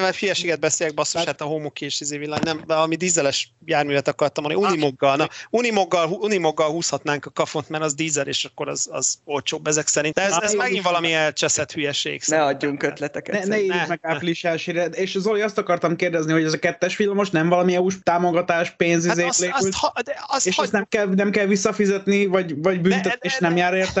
Hülyeséget beszélek, basszus, hát a homuki és izé villany, nem, valami dízeles járművet akartam mondani, Unimoggal, na, Unimoggal, Unimoggal húzhatnánk a kafont, mert az dízel, és akkor az, az olcsóbb ezek szerint. De ez, ez megint valami elcseszett hülyeség. Ne adjunk ötleteket. Ne, ne írjuk meg április elsőre. És Zoli, azt akartam kérdezni, hogy ez a kettes villamos nem valami EU-s támogatás, Hát pénzizét azt, hát azt, ha, de azt és hagy- ezt nem kell, nem kell visszafizetni, vagy, vagy büntetés ne- nem jár érte,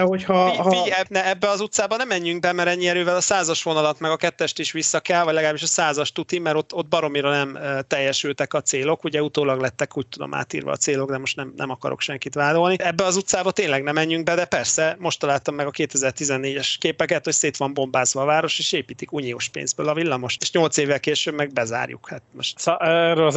hogyha... Fi- Ha... Figyelj, ne, ebbe az utcába nem menjünk be, mert ennyi erővel a százas vonalat, meg a kettest is vissza kell, vagy legalábbis a százas tuti, mert ott, ott baromira nem teljesültek a célok. Ugye utólag lettek úgy tudom átírva a célok, de most nem, nem akarok senkit vádolni. Ebbe az utcába tényleg nem menjünk be, de persze most találtam meg a 2014-es képeket, hogy szét van bombázva a város, és építik uniós pénzből a villamost, és 8 évvel később meg bezárjuk. Hát most Szá- Erről az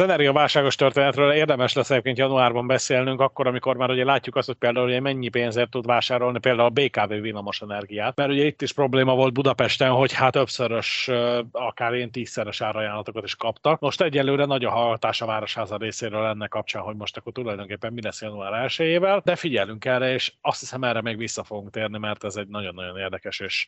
energiaválságos történetről érdemes lesz egyébként januárban beszélnünk, akkor, amikor már ugye látjuk azt, hogy például ugye mennyi pénzért tud vásárolni például a BKV villamos energiát, mert ugye itt is probléma volt Budapesten, hogy hát többszörös, akár ilyen tízszeres árajánlatokat is kaptak. Most egyelőre nagy a hallgatás a Városháza részéről ennek kapcsán, hogy most akkor tulajdonképpen mi lesz január 1 de figyelünk erre, és azt hiszem erre még vissza fogunk térni, mert ez egy nagyon-nagyon érdekes és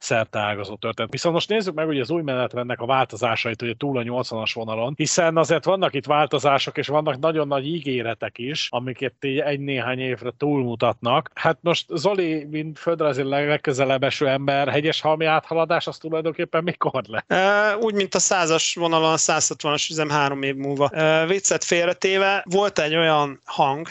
szerteágazó történet. Viszont most nézzük meg ugye az új menetrendnek a változásait, ugye túl a 80-as vonalon, hiszen azért vannak itt változások, és vannak nagyon nagy ígéretek is, amiket így egy-néhány évre túlmutatnak. Hát most Zoli, mint földrajzilag legközelebb eső ember, hegyes halmi áthaladás, az tulajdonképpen mikor lesz? Úgy, mint a százas vonalon, a 160-as üzem három év múlva. Viccet félretéve, volt egy olyan hang,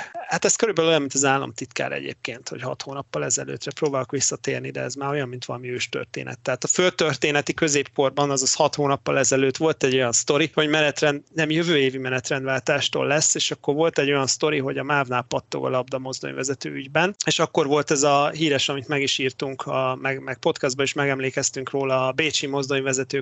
hát ez körülbelül olyan, mint az államtitkár egyébként, hogy hat hónappal ezelőttre próbálok visszatérni, de ez már olyan, mint valami ős történet. Tehát a földtörténeti középkorban, azaz hat hónappal ezelőtt volt egy olyan sztori, hogy menetrend, nem jövő évi menetrendváltástól lesz, és akkor volt egy olyan sztori, hogy a MÁV-nál pattog a labda mozdonyvezető ügyben, és akkor volt ez a híres, amit meg is írtunk, a, meg, meg podcastban is megemlékeztünk róla, a Bécsi mozdonyvezető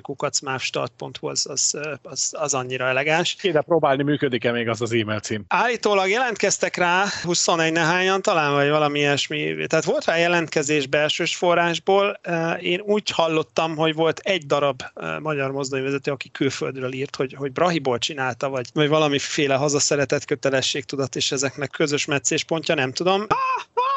kukacmávstart.hu az, az, az, az annyira elegáns. Kéne próbálni, működik-e még az az e-mail cím? Állítólag jelentkeztek rá 21 nehányan, talán vagy valami ilyesmi. Tehát volt rá jelentkezés belsős forrásból. Én úgy hallottam, hogy volt egy darab magyar mozdonyvezető, aki külföldről írt, hogy, hogy Brahiból csinálta, vagy, vagy valamiféle hazaszeretett kötelességtudat, és ezeknek közös meccéspontja, nem tudom. Volt,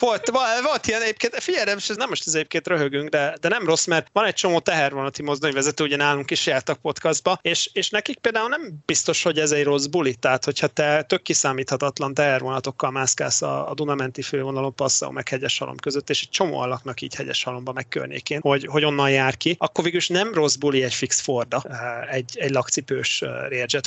volt, volt ilyen egyébként, figyelj, nem, ez nem most ez egyébként röhögünk, de, de nem rossz, mert van egy csomó tehervonati mozdonyvezető, ugye nálunk is jártak podcastba, és, és nekik például nem biztos, hogy ez egy rossz buli, tehát hogyha te tök kiszámíthatatlan tehervonatokkal mászkálsz a, a Dunamenti fővonalon, Passau meg Hegyeshalom között, és egy csomó laknak így Hegyeshalomba meg környékén, hogy, hogy onnan jár ki, akkor végülis nem rossz buli egy fix Forda, eh, egy, egy lakcipős eh, Learjet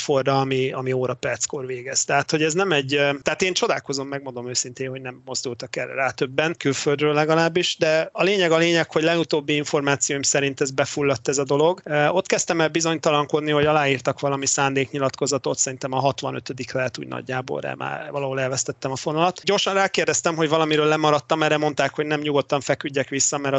Forda, ami, ami óra perckor végez. Tehát, hogy ez nem egy, eh, tehát én csodálkozom, megmondom őszintén, hogy nem mozdultak erre rá többen, külföldről legalábbis, de a lényeg a lényeg, hogy legutóbbi információim szerint ez befulladt ez a dolog. Ott kezdtem el bizonytalankodni, hogy aláírtak valami szándéknyilatkozatot, szerintem a 65 lehet úgy nagyjából, de már valahol elvesztettem a fonalat. Gyorsan rákérdeztem, hogy valamiről lemaradtam, erre mondták, hogy nem nyugodtan feküdjek vissza, mert a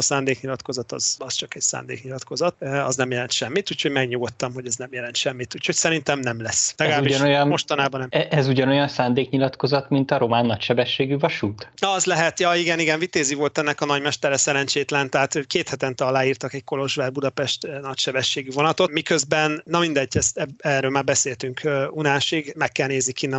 szándéknyilatkozat az, az csak egy szándéknyilatkozat, az nem jelent semmit, úgyhogy megnyugodtam, hogy ez nem jelent semmit, úgyhogy szerintem nem lesz. Legalábbis ugyanolyan- mostanában nem. E- Ez ugyanolyan szándéknyilatkozat, mint a román nagysebességű vasút? Az lehet, Hát ja, igen, igen, Vitézi volt ennek a nagymestere szerencsétlen, tehát két hetente aláírtak egy Kolozsvár Budapest nagysebességű vonatot, miközben, na mindegy, ezt, erről már beszéltünk unásig, meg kell nézni ki a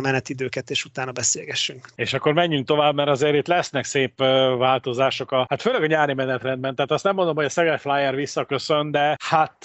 menetidőket, és utána beszélgessünk. És akkor menjünk tovább, mert azért itt lesznek szép változások, a, hát főleg a nyári menetrendben, tehát azt nem mondom, hogy a Szeged Flyer visszaköszön, de hát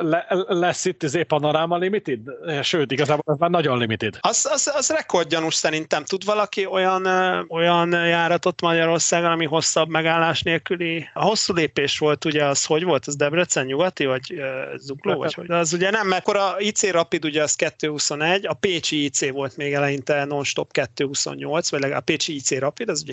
le, lesz itt az Panoráma Limited, sőt, igazából ez már nagyon limited. Az, az, az rekordgyanús szerintem. Tud valaki olyan, olyan járatot Magyarországon, ami hosszabb megállás nélküli? A hosszú lépés volt, ugye az hogy volt? Az Debrecen nyugati, vagy uh, Zugló, vagy hogy? Az ugye nem, mert akkor a IC Rapid ugye az 221, a Pécsi IC volt még eleinte non-stop 228, vagy legalább a Pécsi IC Rapid, az ugye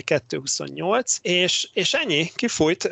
228, és, és ennyi, kifújt.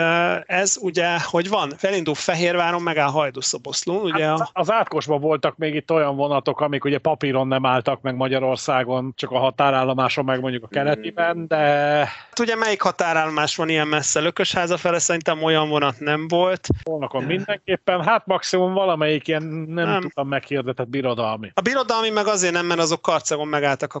Ez ugye, hogy van, felindul Fehérváron, megáll Hajdúszoboszlón, ugye hát, a... Az átkosban voltak még itt olyan vonatok, amik ugye papíron nem álltak meg Magyarországon, csak a határállomáson, meg mondjuk a keletiben, de... Hát ugye melyik határállomás van ilyen messze? Lökösháza fele szerintem olyan vonat nem volt. Volnakon mindenképpen, hát maximum valamelyik ilyen nem, nem. tudom meghirdetett birodalmi. A birodalmi meg azért nem, mert azok Karcagon megálltak a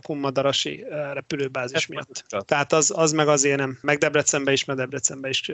Kummadarasi repülőbázis Ez miatt. Tehát az, az meg azért nem. Meg Debrecenben is, mert Debrecenben is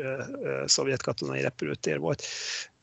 szovjet katonai repülőtér volt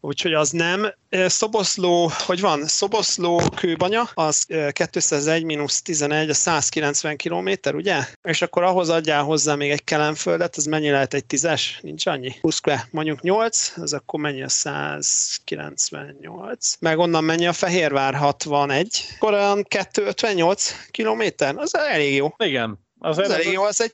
úgyhogy az nem. Szoboszló, hogy van? Szoboszló kőbanya, az 201-11, a 190 km, ugye? És akkor ahhoz adjál hozzá még egy kelemföldet, az mennyi lehet egy tízes? Nincs annyi? 20 mondjuk 8, az akkor mennyi a 198. Meg onnan mennyi a Fehérvár 61. Akkor olyan 258 km, az elég jó. Igen, az, az elég jó, az egy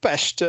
Pest,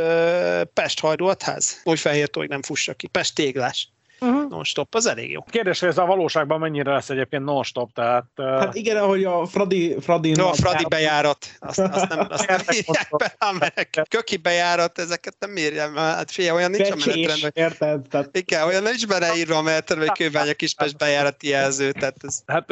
Pest hajdulatház. Úgy fehér nem fussa ki. Pest téglás uh-huh. non-stop, az elég jó. Kérdés, hogy ez a valóságban mennyire lesz egyébként non-stop, tehát... Hát igen, ahogy a Fradi... Fradi no, a Fradi bejárat, azt, azt nem, azt nem írják be. Köki bejárat, ezeket nem írják, hát fia, olyan nincs Becsés, a menetrendben. Érted? Tehát... Igen, olyan nincs beleírva a menetrendben, hogy kőbánya kispest bejárati jelző, tehát ez... Hát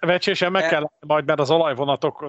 vecsésen meg kell majd, mert az olajvonatok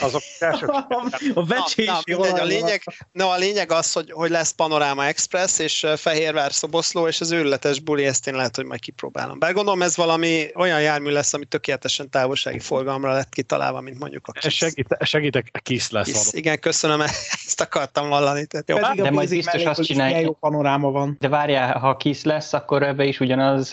azok első. a vecsési na, na, a lényeg, no, a lényeg az, hogy, hogy lesz Panorama Express, és Fehérvár Szoboszló, és az őrületes buli, ezt én lehet, hogy majd kipróbálom. Bár gondolom ez valami olyan jármű lesz, ami tökéletesen távolsági forgalomra lett kitalálva, mint mondjuk a KISZ. Segít, segítek, KISZ lesz. KISZ. Igen, köszönöm, ezt akartam vallani. Tehát jó. De majd biztos azt csinálják. Jó panoráma van. De várjál, ha KISZ lesz, akkor ebbe is ugyanaz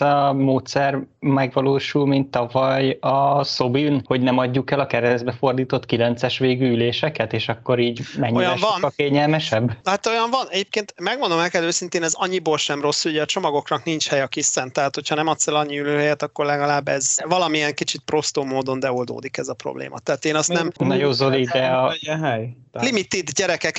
a módszer megvalósul, mint tavaly a Szobin, hogy nem adjuk el a keresztbe fordított 9 9-es végű üléseket, és akkor így mennyire olyan van. kényelmesebb? Hát olyan van. Egyébként megmondom neked őszintén, ez annyiból sem rossz, ugye a csomagoknak nincs hely a kiszen, tehát hogyha nem adsz el annyi ülőhelyet, akkor legalább ez valamilyen kicsit prostó módon deoldódik ez a probléma. Tehát én azt nem... Na jó, Zoli, de a... Hely. Limited, gyerekek,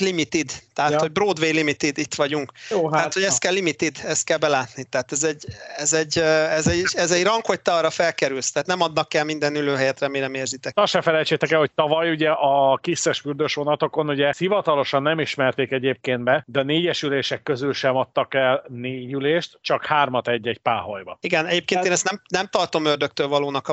limited. Tehát, ja. hogy Broadway limited, itt vagyunk. Jó, hát, Tehát, hogy ezt kell limited, ezt kell belátni. Tehát ez egy, ez egy, ez egy, ez egy rank, hogy te arra felkerülsz. Tehát nem adnak el minden ülőhelyet, remélem érzitek. Azt se felejtsétek el, hogy tavaly ugye a kiszes fürdős vonatokon ugye hivatalosan nem ismerték egyébként be, de négyes ülések közül sem adtak el négy ülést, csak hármat egy-egy páholyba. Igen, egyébként hát, én ezt nem, nem tartom ördögtől valónak a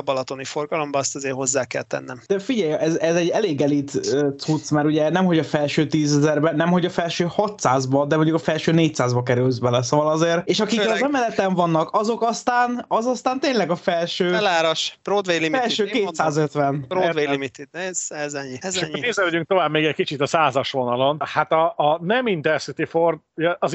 balatoni forgalomba, azt azért hozzá kell tennem. De figyelj, ez, ez egy elég elit cucc, mert ugye nem, hogy a felső tízezerbe, nem, hogy a felső 600-ba, de mondjuk a felső 400-ba kerülsz bele, szóval azért, és akik Főleg... az emeleten vannak, azok aztán, az aztán tényleg a felső... Feláras, Broadway Limited. Felső 250. Broadway? Limited, ez, ez ennyi. Ez ennyi. Nézzük tovább még egy kicsit a százas vonalon. Hát a, a nem Intercity Ford, az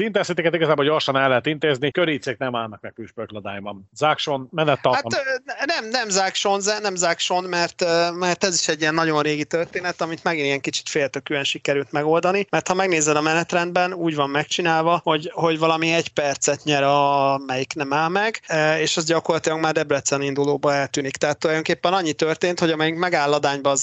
Intercity-ket igazából gyorsan el lehet intézni, köricék nem állnak meg püspökladányban. Zákson, menettartam. Hát nem, nem Zákson, nem Zákson, mert, mert ez is egy ilyen nagyon régi történet, amit megint ilyen kicsit féltökűen sikerült megoldani, mert ha megnézed a menetrendben, úgy van megcsinálva, hogy, hogy valami egy percet nyer, amelyik nem áll meg, és az gyakorlatilag már Debrecen indulóba eltűnik. Tehát tulajdonképpen annyi történt, hogy amelyik megáll ladányba, az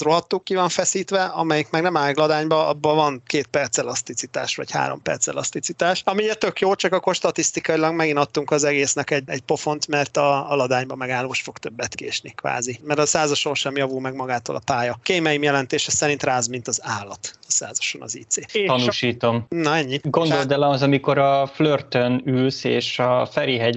rohadtul ki van feszítve, amelyik meg nem áll ladányba, abban van két perc elaszticitás, vagy három perc elaszticitás, ami ugye tök jó, csak akkor statisztikailag megint adtunk az egésznek egy, egy pofont, mert a, a ladányba megállós fog többet késni, kvázi. Mert a százasról sem javul meg magától a pálya. Kémeim jelentése szerint ráz, mint az állat a százason az IC. Tanúsítom. Na ennyi. Gondold el az, amikor a flörtön ülsz, és a Ferihegy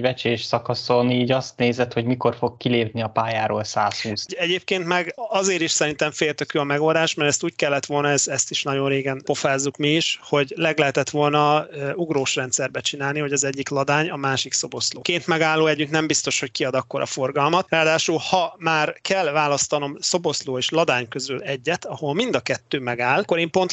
vecsés szakaszon így azt nézed, hogy mikor fog kilépni a pályáról 120. Egyébként meg azért is szerintem féltökű a megoldás, mert ezt úgy kellett volna, ez, ezt is nagyon régen pofázzuk mi is, hogy leg lehetett volna ugrós rendszerbe csinálni, hogy az egyik ladány, a másik szoboszló. Két megálló együtt nem biztos, hogy kiad akkor a forgalmat. Ráadásul, ha már kell választanom szoboszló és ladány közül egyet, ahol mind a kettő megáll, akkor én pont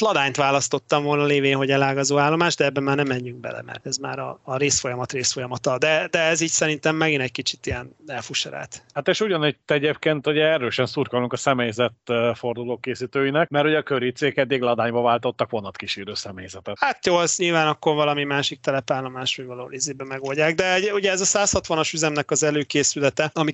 ladányt választottam volna lévén, hogy elágazó állomás, de ebben már nem menjünk bele, mert ez már a, a részfolyamat részfolyamata. De, de ez így szerintem megint egy kicsit ilyen elfuserált. Hát és ugyanígy egyébként ugye erősen szurkolunk a személyzet fordulók készítőinek, mert ugye a köricék eddig ladányba váltottak vonatkísérő személyzetet. Hát jó, az nyilván akkor valami másik telepállomás, vagy valahol izébe megoldják, de ugye ez a 160-as üzemnek az előkészülete, ami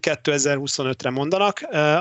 2025-re mondanak.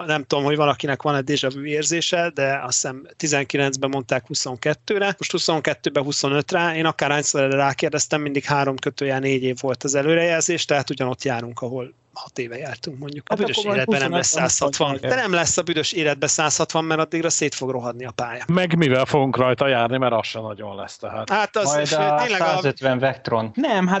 Nem tudom, hogy valakinek van egy déjà vu érzése, de azt hiszem 19-ben mondták 22-re, most 22-ben 25-re. Én akárhányszor rákérdeztem, mindig három kötőjel négy év volt az előrejelzés, tehát ugyanott járunk, ahol hat éve jártunk mondjuk. A hát büdös életben nem lesz 160. De nem lesz a büdös életben 160, mert addigra szét fog rohadni a pálya. Meg mivel fogunk rajta járni, mert az sem nagyon lesz tehát. Hát az Majd a tényleg 150 a... Vectron. Nem, hát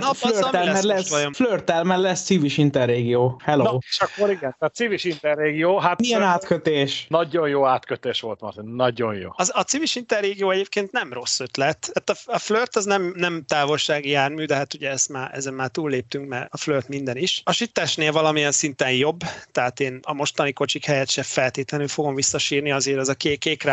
Na, flörtelmen lesz, lesz flörtelmen lesz civis interrégió. Hello. Na, és akkor igen, tehát civis interrégió. Hát Milyen átkötés? Nagyon jó átkötés volt, Martin, nagyon jó. Az, a civis interrégió egyébként nem rossz ötlet. Hát a, a flirt az nem, nem távolsági jármű, de hát ugye ezt már, ezen már túlléptünk, mert a flirt minden is. A sittesnél ennél valamilyen szinten jobb, tehát én a mostani kocsik helyett se feltétlenül fogom visszasírni, azért az a kék, kékre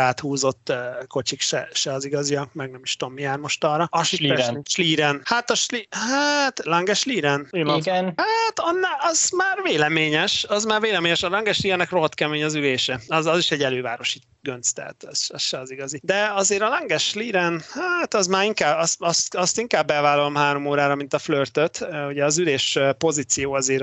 áthúzott kocsik se, se az igaziak, meg nem is tudom mi jár most arra. A Sliren. Sliren. Hát a Sli, hát Lange Sliren. Igen. Hát annál, az már véleményes, az már véleményes, a Lange Slirennek rohadt kemény az ülése. Az, az is egy elővárosi gönc, tehát az, az se az igazi. De azért a Langes Liren, hát az már inkább, azt, azt, azt inkább bevállalom három órára, mint a flörtöt. Ugye az ülés pozíció azért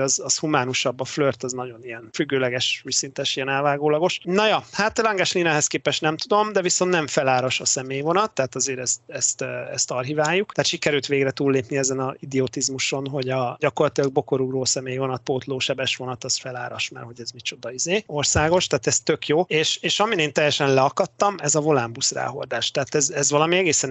az, az humánusabb, a flört az nagyon ilyen függőleges, viszintes, ilyen elvágólagos. Na ja, hát Langes Lirenhez képest nem tudom, de viszont nem feláras a személyvonat, tehát azért ezt, ezt, ezt archiváljuk. Tehát sikerült végre túllépni ezen a idiotizmuson, hogy a gyakorlatilag bokorugró személyvonat, pótló sebes vonat az feláras, mert hogy ez micsoda izé, országos, tehát ez tök jó. És, és amin én teljesen leakadtam, ez a volánbusz ráhordás. Tehát ez, ez valami egészen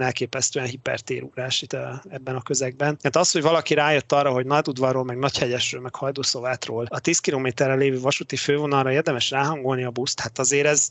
elképesztően hipertérugrás itt a, ebben a közegben. Tehát az, hogy valaki rájött arra, hogy Nagyudvarról, meg Nagyhegyesről, meg Hajdúszovátról a 10 kilométerre lévő vasúti fővonalra érdemes ráhangolni a buszt, hát azért ez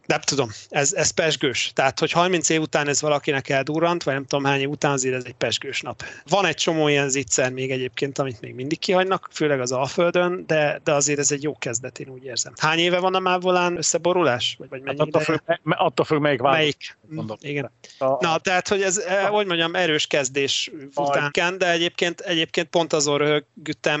nem tudom, ez, ez pesgős. Tehát, hogy 30 év után ez valakinek eldurrant, vagy nem tudom hány év után, azért ez egy pesgős nap. Van egy csomó ilyen zicser még egyébként, amit még mindig kihagynak, főleg az Alföldön, de, de azért ez egy jó kezdet, én úgy érzem. Hány éve van a Mávolán összeborulás? Vagy, vagy mennyi hát attól, függ, attól függ, melyik válasz. Melyik? Mondom. Igen. A... Na, tehát, hogy ez, a... hogy mondjam, erős kezdés után, de egyébként, egyébként pont azon röhögtem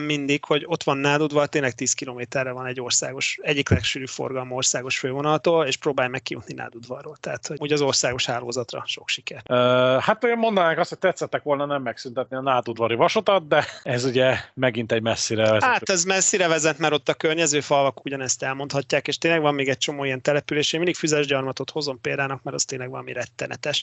mindig, hogy ott van Nádudval, tényleg 10 kilométerre van egy országos, egyik legsűrűbb forgalmú országos fővonaltól, és próbálj meg kijutni Nádudvarról. Tehát, hogy az országos hálózatra sok siker. Uh, hát olyan mondanánk azt, hogy tetszettek volna nem megszüntetni a Nádudvari vasutat, de ez ugye megint egy messzire vezet. Hát ez messzire vezet, mert ott a környező falvak ugyanezt elmondhatják, és tényleg van még egy csomó ilyen település. Én mindig füzesgyarmatot hozom példának, mert az tényleg valami rettenetes.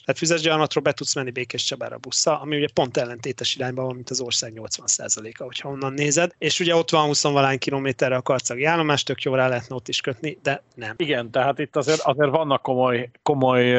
Tehát füzesgyarmatról be tudsz menni Békés Csabára busszal, ami ugye pont ellentétes irányba van, mint az ország 80%-a, hogyha onnan nézed. És ugye ott van 20 valány kilométerre a karcagi állomás, tök jó rá lehetne ott is kötni, de nem. Igen, tehát itt azért, azért vannak komoly, komoly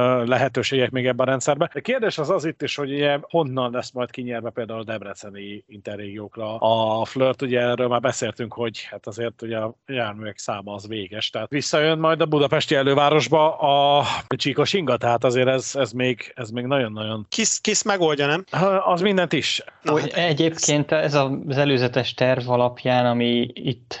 lehetőségek még ebben a rendszerben. A kérdés az az itt is, hogy ugye honnan lesz majd kinyerve például a debreceni interrégiókra a flirt, ugye erről már beszéltünk, hogy hát azért ugye a járművek száma az véges, tehát visszajön majd a budapesti elővárosba a csíkos inga, tehát azért ez, ez még, ez még nagyon-nagyon... Kis, kis megoldja, nem? Az mindent is. Na, hát egyébként ez az előzetes terv alapján, ami itt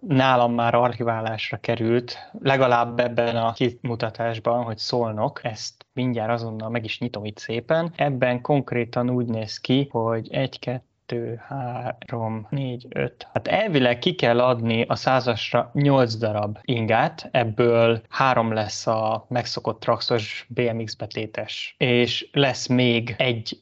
nálam már archiválásra került, legalább ebben a kimutatásban, hogy szólnok, ezt mindjárt azonnal meg is nyitom itt szépen. Ebben konkrétan úgy néz ki, hogy egy, kettő, 2, 3, 4, 5. Hát elvileg ki kell adni a százasra 8 darab ingát, ebből három lesz a megszokott traxos BMX betétes, és lesz még egy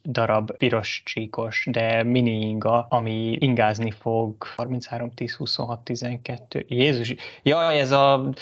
darab piros csíkos, de mini inga, ami ingázni fog 33, 10, 26, 12. Jézus, jaj, ez a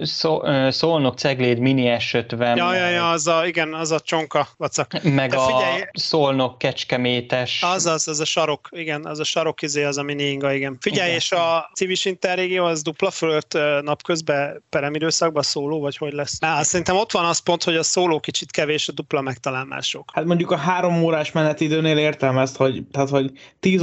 szó, Szolnok Cegléd Mini S50. Ja, ja, ja, az a, igen, az a csonka vacak. Meg De figyelj, a Szolnok Kecskemétes. Az az, az a sarok, igen, az a sarok izé az a mini inga, igen. Figyelj, igen. és a civis interrégió az dupla fölött napközben peremidőszakban szóló, vagy hogy lesz? Á, szerintem ott van az pont, hogy a szóló kicsit kevés, a dupla meg talán mások. Hát mondjuk a három órás menetidőnél értem ezt, hogy, tehát, hogy 10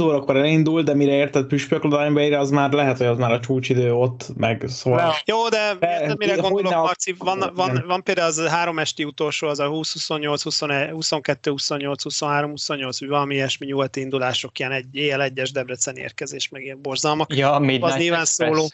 órakor elindul, de mire érted püspöklodányba az már lehet, hogy az már a csúcsidő ott, meg szóval. Jó, de, de mire gondolok, Marci, van, van, van például az a három esti utolsó, az a 20, 28, 21, 22, 28, 23, 28, vagy valami ilyesmi nyugati indulások, ilyen egy éjjel egyes Debrecen érkezés, meg ilyen borzalmak. Ja, Midnight az nyilván Express. szóló.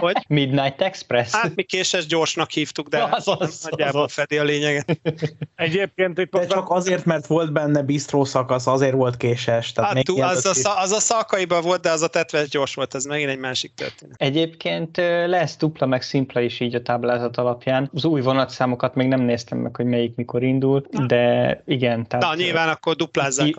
Hogy? Midnight Express. Hát mi késes gyorsnak hívtuk, de Az az, nagyjából az az. fedi a lényeget. Egyébként itt De csak azért, mert volt benne bistró szakasz, azért volt késes. Tehát Hát tú, ilyen az, a, az a szalkaiban volt, de az a tetves gyors volt, ez megint egy másik történet. Egyébként lesz dupla meg szimpla is így a táblázat alapján. Az új vonatszámokat még nem néztem meg, hogy melyik mikor indul, de igen. Tehát Na, nyilván akkor duplázzák. hi-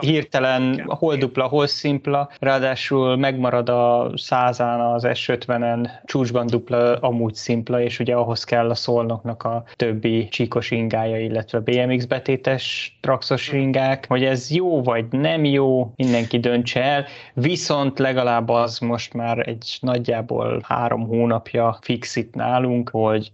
hirtelen hol dupla, hol szimpla, ráadásul megmarad a százán az S50-en csúcsban dupla, amúgy szimpla, és ugye ahhoz kell a szolnoknak a többi csíkos ingája, illetve BMX betétes traxos ingák, hogy ez jó vagy nem jó, mindenki döntse el, viszont legalább az most már egy nagyjából három hónapja fix itt nálunk, hogy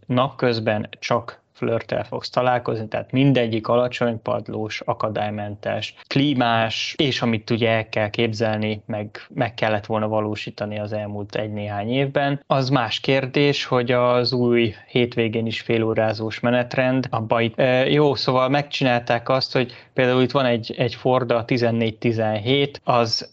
napközben csak flörtel fogsz találkozni, tehát mindegyik alacsony padlós, akadálymentes, klímás, és amit ugye el kell képzelni, meg, meg kellett volna valósítani az elmúlt egy-néhány évben. Az más kérdés, hogy az új hétvégén is félórázós menetrend, abba itt, e, jó, szóval megcsinálták azt, hogy például itt van egy, egy Forda 14-17, az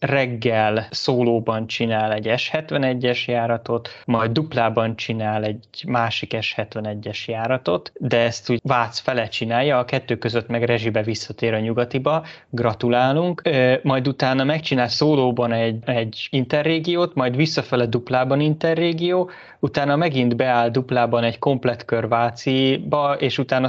reggel szólóban csinál egy S71-es járatot, majd duplában csinál egy másik S71-es járatot, de ezt úgy Vác fele csinálja, a kettő között meg rezsibe visszatér a nyugatiba, gratulálunk, majd utána megcsinál szólóban egy, egy interrégiót, majd visszafele duplában interrégió, utána megint beáll duplában egy komplet kör Váciba, és utána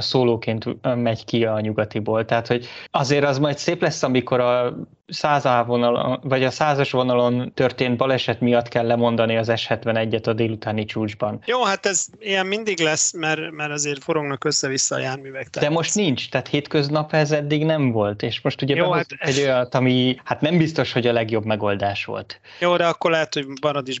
szólóként megy ki a nyugatiból. Tehát, hogy azért az majd szép lesz, amikor a százá vonalon, vagy a százas vonalon történt baleset miatt kell lemondani az S71-et a délutáni csúcsban. Jó, hát ez ilyen mindig lesz, mert, mert azért forognak össze-vissza a járművek. De most nincs, tehát hétköznap ez eddig nem volt, és most ugye Jó, hát- egy olyat, ami hát nem biztos, hogy a legjobb megoldás volt. Jó, de akkor lehet, hogy marad is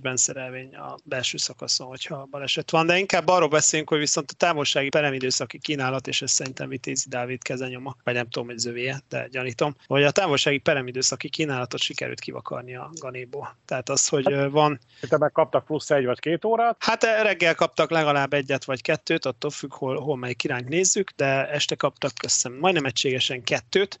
benszerelvény a belső szakaszon, hogyha baleset van. De inkább arról beszélünk, hogy viszont a távolsági peremidőszaki kínálat, és ez szerintem Vitézi Dávid kezenyoma, vagy nem tudom, hogy zövéje, de gyanítom, hogy a távolsági peremidőszaki kínálatot sikerült kivakarni a Ganéból. Tehát az, hogy ö, van, meg kaptak plusz egy vagy két órát, hát eh, reggel kaptak legalább egyet vagy kettőt, attól függ, hol, hol melyik irányt nézzük, de este kaptak hiszem majdnem egységesen kettőt.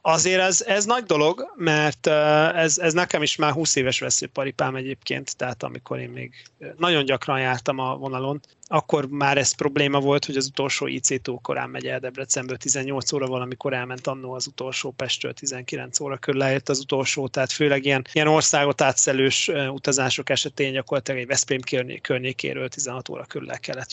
Azért ez, ez nagy dolog, mert eh, ez, ez nekem is már 20 éves veszőparipám egyébként, tehát amikor én még eh, nagyon gyakran jártam a vonalon, akkor már ez probléma volt, hogy az utolsó IC túl korán megy el Debrecenből 18 óra valamikor elment annó az utolsó Pestről 19 óra körül lejött az utolsó, tehát főleg ilyen, ilyen országot átszelős utazások esetén gyakorlatilag egy Veszprém környé- környékéről 16 óra körül le kellett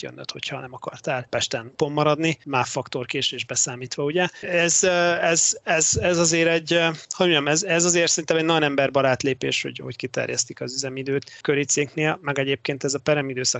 jönnöd, hogyha nem akartál Pesten pont maradni, már faktor késés beszámítva, ugye. Ez, ez, ez, ez azért egy, hogy mondjam, ez, ez azért szerintem egy nagyon emberbarát lépés, hogy, hogy kiterjesztik az üzemidőt köricéknél, meg egyébként ez a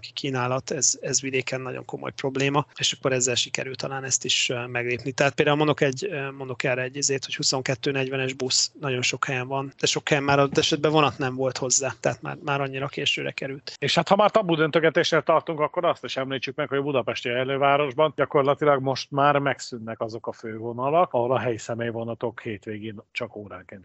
peremidőszaki kínálat, ez, ez vidéken nagyon komoly probléma, és akkor ezzel sikerült talán ezt is meglépni. Tehát például mondok, egy, mondok erre egy izét, hogy 22-40-es busz nagyon sok helyen van, de sok helyen már adott esetben vonat nem volt hozzá, tehát már, már annyira későre került. És hát ha már tabu döntögetésnél tartunk, akkor azt is említsük meg, hogy a budapesti elővárosban gyakorlatilag most már megszűnnek azok a fővonalak, ahol a helyi személyvonatok hétvégén csak óránként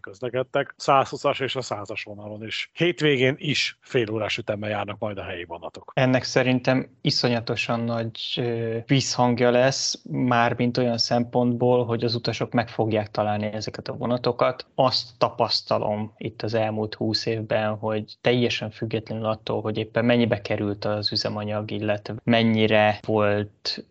közlekedtek. 120-as és a 100-as vonalon is. Hétvégén is fél órás ütemmel járnak majd a helyi vonatok. Ennek szerintem iszonyatosan nagy ö, vízhangja lesz, már mint olyan szempontból, hogy az utasok meg fogják találni ezeket a vonatokat. Azt tapasztalom itt az elmúlt húsz évben, hogy teljesen függetlenül attól, hogy éppen mennyibe került az üzemanyag, illetve mennyire volt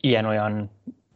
ilyen-olyan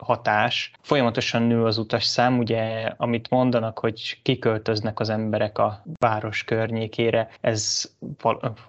hatás. Folyamatosan nő az utas szám, ugye, amit mondanak, hogy kiköltöznek az emberek a város környékére, ez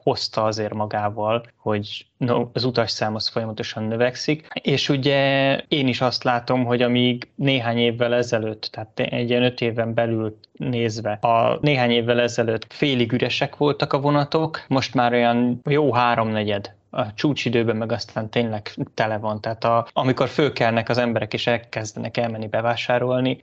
hozta azért magával, hogy no, az utasszám az folyamatosan növekszik, és ugye én is azt látom, hogy amíg néhány évvel ezelőtt, tehát egy ilyen öt éven belül nézve, a néhány évvel ezelőtt félig üresek voltak a vonatok, most már olyan jó háromnegyed A csúcsidőben meg aztán tényleg tele van. Tehát a, amikor fölkelnek az emberek és elkezdenek elmenni bevásárolni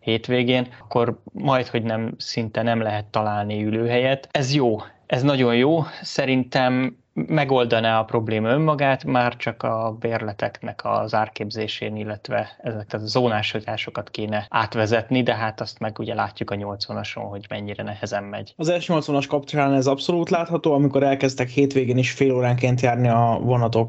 hétvégén, akkor majd, hogy nem szinte nem lehet találni ülőhelyet. Ez jó, ez nagyon jó. Szerintem megoldaná a probléma önmagát, már csak a bérleteknek az árképzésén, illetve ezeket a zónásításokat kéne átvezetni, de hát azt meg ugye látjuk a 80-ason, hogy mennyire nehezen megy. Az S80-as kapcsán ez abszolút látható, amikor elkezdtek hétvégén is fél óránként járni a vonatok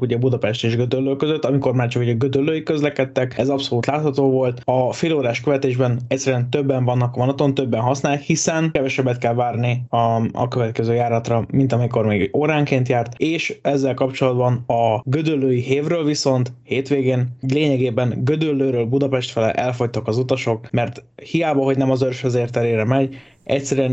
ugye Budapest és Gödöllő között, amikor már csak ugye Gödöllői közlekedtek, ez abszolút látható volt. A fél órás követésben egyszerűen többen vannak a vonaton, többen használják, hiszen kevesebbet kell várni a, a következő járatra, mint amikor még óránként járt, és ezzel kapcsolatban a Gödöllői hévről viszont hétvégén lényegében Gödöllőről Budapest fele elfogytak az utasok, mert hiába, hogy nem az őrsvezér terére megy, egyszerűen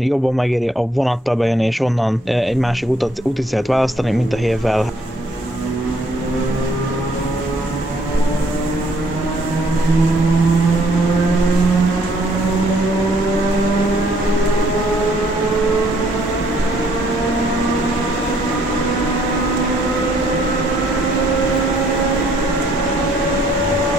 jobban megéri a vonattal bejönni és onnan e, egy másik utat, úticélt választani, mint a hévvel.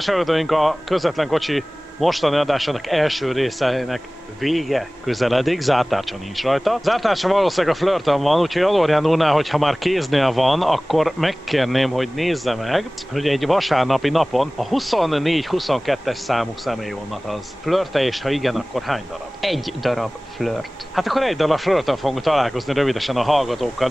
Kedves hallgatóink, a közvetlen kocsi mostani adásának első részének vége közeledik, zártárcsa nincs rajta. Zártárcsa valószínűleg a flörtön van, úgyhogy Adorján úrnál, hogyha már kéznél van, akkor megkérném, hogy nézze meg, hogy egy vasárnapi napon a 24-22-es számú személyvonat az flörte, és ha igen, akkor hány darab? Egy darab flört. Hát akkor egy darab flörtön fogunk találkozni rövidesen a hallgatókkal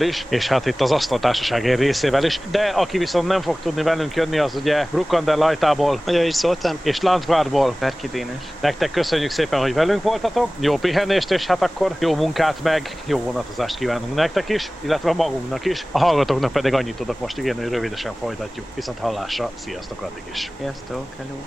is, és hát itt az asztaltársaság egy részével is, de aki viszont nem fog tudni velünk jönni, az ugye Brukander Lajtából Hogy is szóltam? és Landvárból. Berki Dénes. Nektek köszönjük szépen, hogy velünk voltatok, jó pihenést, és hát akkor jó munkát meg, jó vonatozást kívánunk nektek is, illetve magunknak is. A hallgatóknak pedig annyit tudok most igen, hogy rövidesen folytatjuk. Viszont hallásra, sziasztok addig is. Sziasztok, hello.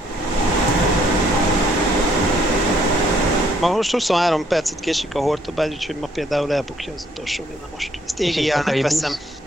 Ma most 23 percet késik a Hortobágy, úgyhogy ma például elbukja az utolsó villamost. Ezt égi jelnek takai busz?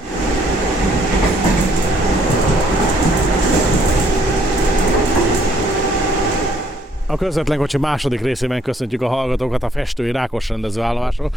A közvetlen kocsi második részében köszöntjük a hallgatókat a festői Rákos rendezőállomásról.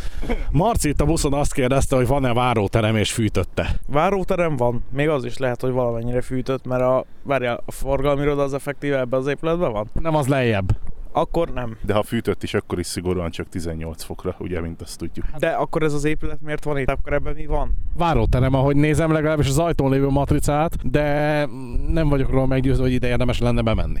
Marci itt a buszon azt kérdezte, hogy van-e váróterem és fűtötte. Váróterem van, még az is lehet, hogy valamennyire fűtött, mert a, várjál, a forgalmi az effektíve ebben az épületben van? Nem az lejjebb. Akkor nem. De ha fűtött is, akkor is szigorúan csak 18 fokra, ugye, mint azt tudjuk. De akkor ez az épület miért van itt? Akkor ebben mi van? Váróterem, ahogy nézem legalábbis az ajtón lévő matricát, de nem vagyok róla meggyőző, hogy ide érdemes lenne bemenni.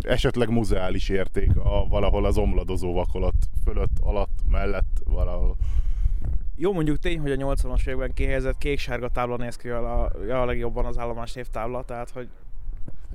Esetleg muzeális érték a, valahol az omladozó vakolat fölött, alatt, mellett, valahol. Jó, mondjuk tény, hogy a 80-as években kihelyezett kék-sárga tábla néz ki a, a legjobban az állomás névtábla, tehát hogy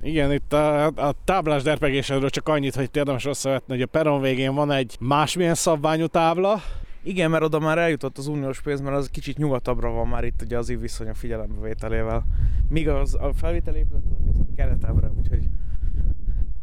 Igen, itt a, a táblás derpegésedről csak annyit, hogy érdemes összevetni, hogy a peron végén van egy másmilyen szabványú tábla, igen, mert oda már eljutott az uniós pénz, mert az kicsit nyugatabbra van már itt ugye az viszonyok figyelembevételével. Míg az, a felvételi épület az keletebbre, úgyhogy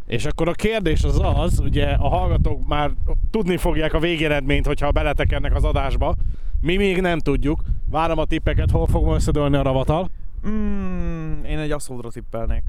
És akkor a kérdés az az, ugye a hallgatók már tudni fogják a végeredményt, hogyha beletekernek az adásba. Mi még nem tudjuk. Várom a tippeket, hol fogom összedőlni a ravatal. mm, én egy aszódra tippelnék.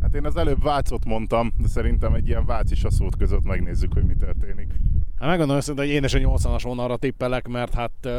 Hát én az előbb Vácot mondtam, de szerintem egy ilyen Vác és a szót között megnézzük, hogy mi történik. Hát megmondom őszintén, hogy én is a 80-as vonalra tippelek, mert hát uh,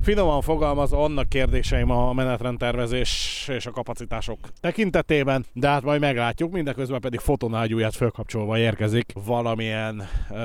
finoman fogalmazva annak kérdéseim a menetrendtervezés és a kapacitások tekintetében, de hát majd meglátjuk, mindeközben pedig fotonágyúját fölkapcsolva érkezik valamilyen uh,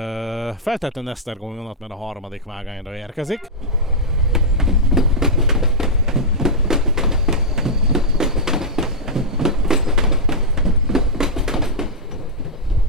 feltétlenül Esztergomi mert a harmadik vágányra érkezik.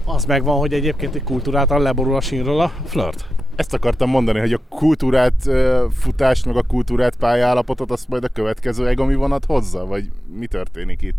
Az megvan, hogy egyébként egy kultúráltan leborul a sínről a flirt. Ezt akartam mondani, hogy a kultúrát futást, meg a kultúrát pályállapotot azt majd a következő egami vonat hozza, vagy mi történik itt?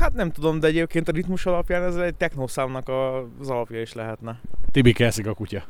Hát nem tudom, de egyébként a ritmus alapján ez egy technoszámnak a- az alapja is lehetne. Tibi keszik a kutya.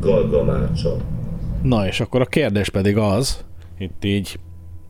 Galgamácsa. Na és akkor a kérdés pedig az, itt így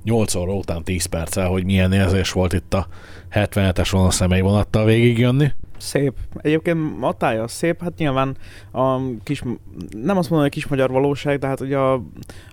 8 óra után 10 perccel, hogy milyen érzés volt itt a 77-es vonal személyvonattal végigjönni. Szép. Egyébként a tája szép, hát nyilván a kis, nem azt mondom, hogy kis magyar valóság, de hát ugye a,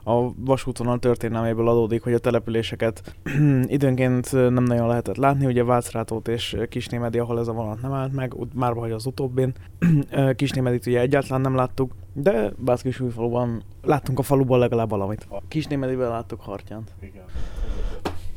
a vasútvonal történelméből adódik, hogy a településeket időnként nem nagyon lehetett látni, ugye Vácrátót és Kisnémedi, ahol ez a vonat nem állt meg, már vagy az utóbbin. Kisnémedit ugye egyáltalán nem láttuk, de Bászkisújfaluban láttunk a faluban legalább valamit. Kisnémediben láttuk Hartyánt. Igen.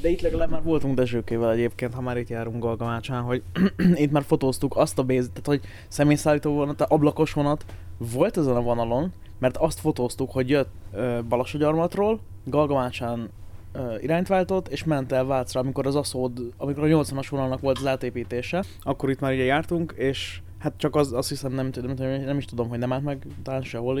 De itt legalább már voltunk Dezsőkével egyébként, ha már itt járunk Galgamácsán, hogy itt már fotóztuk azt a béz, tehát hogy személyszállító vonat, ablakos vonat volt ezen a vonalon, mert azt fotóztuk, hogy jött ö, Balassagyarmatról, Galgamácsán ö, irányt váltott, és ment el Vácra, amikor az Aszód, amikor a 80-as vonalnak volt az átépítése, akkor itt már ugye jártunk, és Hát csak az, azt hiszem nem, nem, nem, nem is tudom, hogy nem állt meg talán sehol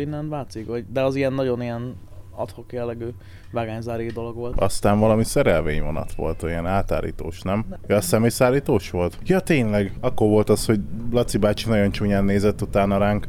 innen Vácig, vagy, de az ilyen nagyon ilyen adhok jellegű vágányzári dolog volt. Aztán valami szerelvényvonat volt, olyan átállítós, nem? Ja, a személyszállítós volt? Ja, tényleg. Akkor volt az, hogy Laci bácsi nagyon csúnyán nézett utána ránk.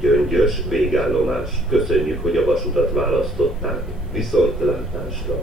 Gyöngyös végállomás. Köszönjük, hogy a vasutat választották. Viszontlátásra.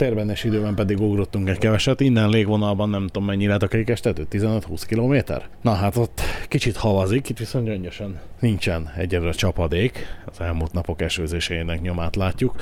Térbenes időben pedig ugrottunk egy keveset, innen légvonalban nem tudom mennyi lehet a kékestető, 15-20 km. Na hát ott kicsit havazik, itt viszont gyöngyösen nincsen egyedül csapadék, az elmúlt napok esőzésének nyomát látjuk,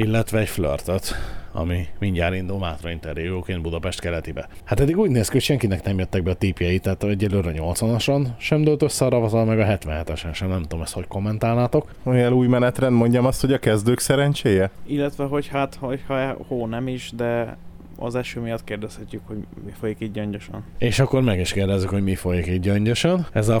illetve egy flörtöt, ami mindjárt indul Mátra interjúként Budapest keletibe. Hát eddig úgy néz ki, hogy senkinek nem jöttek be a típjei, tehát egyelőre 80-ason sem dőlt össze a ravatal, meg a 77-esen sem, nem tudom ezt, hogy kommentálnátok. Olyan új menetrend, mondjam azt, hogy a kezdők szerencséje? Illetve, hogy hát, hogyha hó nem is, de az eső miatt kérdezhetjük, hogy mi folyik így gyöngyösen. És akkor meg is kérdezzük, hogy mi folyik így gyöngyösen. Ez a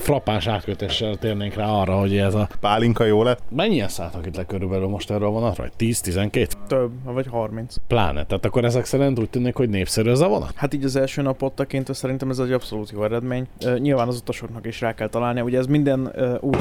frappás átkötéssel térnénk rá arra, hogy ez a... Pálinka jó lett? Mennyien szálltak itt le körülbelül most erről a vonatra? 10-12? Több, vagy 30. Pláne. Tehát akkor ezek szerint úgy tűnik, hogy népszerű ez a vonat? Hát így az első napot tekintve szerintem ez egy abszolút jó eredmény. Uh, nyilván az utasoknak is rá kell találni, ugye ez minden uh, új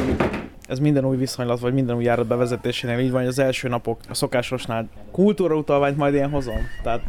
ez minden új viszonylat, vagy minden új járat bevezetésénél így van, hogy az első napok a szokásosnál kultúra utalványt majd ilyen hozom. Tehát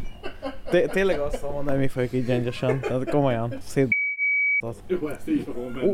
té- tényleg azt mondom hogy mi folyik így gyöngyösen. Tehát komolyan, szét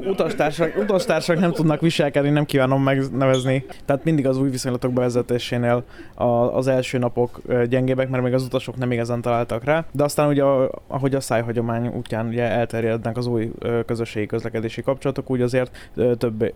Utastársak, utastársak nem tudnak viselkedni, nem kívánom megnevezni. Tehát mindig az új viszonylatok bevezetésénél a, az első napok gyengébbek, mert még az utasok nem igazán találtak rá. De aztán ugye, ahogy a szájhagyomány útján ugye elterjednek az új közösségi közlekedési kapcsolatok, úgy azért több,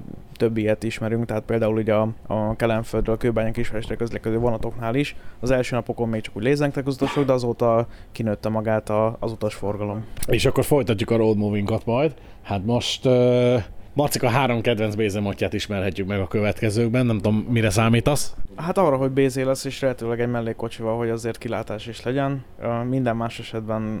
több ilyet ismerünk, tehát például ugye a, a Kelenföldről, a Kőbányán Kisvestre közlekedő vonatoknál is. Az első napokon még csak úgy lézengtek az utasok, de azóta kinőtte magát a, az utasforgalom. És akkor folytatjuk a road movingot majd. Hát most uh, Marcika három kedvenc bézemotját ismerhetjük meg a következőkben, nem tudom, mire számítasz? Hát arra, hogy bézé lesz, és lehetőleg egy mellékkocsival, hogy azért kilátás is legyen. Uh, minden más esetben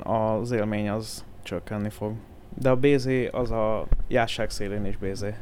az élmény az csökkenni fog. De a bézé az a jásság szélén is bézé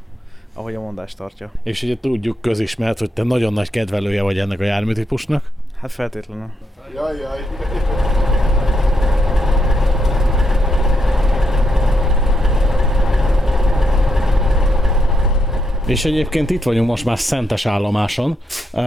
ahogy a mondás tartja. És ugye tudjuk közismert, hogy te nagyon nagy kedvelője vagy ennek a járműtípusnak? Hát feltétlenül. Jaj, jaj. És egyébként itt vagyunk most már Szentes állomáson. Uh,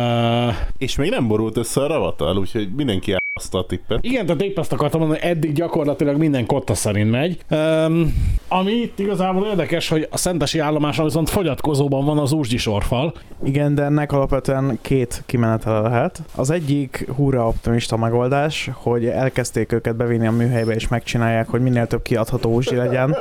És még nem borult össze a ravatal, úgyhogy mindenki azt a tippet. igen, tehát épp azt akartam mondani, hogy eddig gyakorlatilag minden kotta szerint megy. Um, ami itt igazából érdekes, hogy a Szentesi állomáson viszont fogyatkozóban van az úzsgyi sorfal. Igen, de ennek alapvetően két kimenetele lehet. Az egyik húra optimista megoldás, hogy elkezdték őket bevinni a műhelybe és megcsinálják, hogy minél több kiadható úzsdi legyen.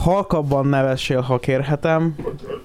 Halkabban nevessél, ha kérhetem.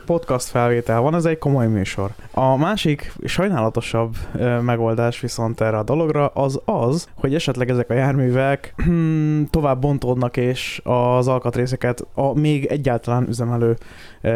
Podcast felvétel van, ez egy komoly műsor. A másik sajnálatosabb ö, megoldás viszont erre a dologra az az, hogy esetleg ezek a járművek hmm, tovább bontódnak és az alkatrészeket a még egyáltalán üzemelő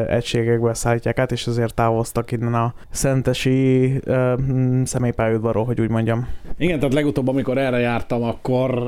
egységekbe szállítják át, és azért távoztak innen a szentesi mm, személypályaudvarról, hogy úgy mondjam. Igen, tehát legutóbb, amikor erre jártam, akkor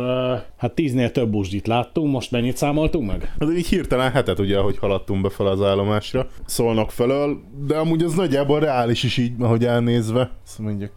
hát tíznél több busdit láttunk, most mennyit számoltunk meg? Hát így hirtelen hetet ugye, ahogy haladtunk be fel az állomásra, szólnak felől, de amúgy az nagyjából reális is így, ahogy elnézve. Azt mondjuk,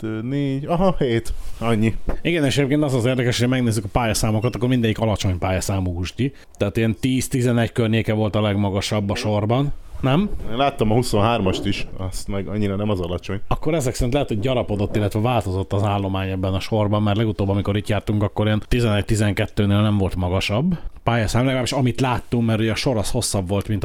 2, 4, aha, hét, annyi. Igen, és egyébként az az érdekes, hogy megnézzük a pályaszámokat, akkor mindegyik alacsony pályaszámú húsdi. Tehát ilyen 10-11 környéke volt a legmagasabb a sorban. Nem? Én láttam a 23-ast is, azt meg annyira nem az alacsony. Akkor ezek szerint lehet, hogy gyarapodott, illetve változott az állomány ebben a sorban, mert legutóbb, amikor itt jártunk, akkor ilyen 11-12-nél nem volt magasabb pályaszám, legalábbis amit láttunk, mert ugye a sor az hosszabb volt, mint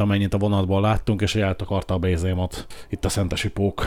amennyit a vonatból láttunk, és eltakarta a bézémot itt a Szentesi Pók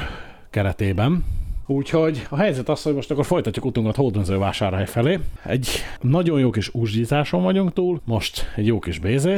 keretében. Úgyhogy a helyzet az, hogy most akkor folytatjuk utunkat Hódmezővásárhely felé. Egy nagyon jó kis úsgyításon vagyunk túl, most egy jó kis bézé.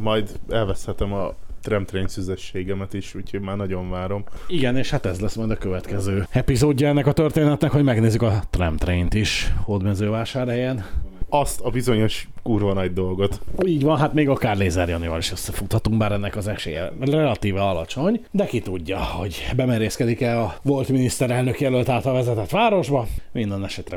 Majd elveszhetem a tramtrain szüzességemet is, úgyhogy már nagyon várom. Igen, és hát ez lesz majd a következő epizódja ennek a történetnek, hogy megnézzük a tramtraint is Hódmezővásárhelyen. Azt a bizonyos kurva nagy dolgot. Így van, hát még akár Lézer Janival is összefuthatunk, bár ennek az esélye relatíve alacsony, de ki tudja, hogy bemerészkedik-e a volt miniszterelnök jelölt által vezetett városba. Minden esetre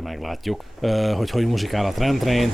meglátjuk, hogy hogy muzsikál a. De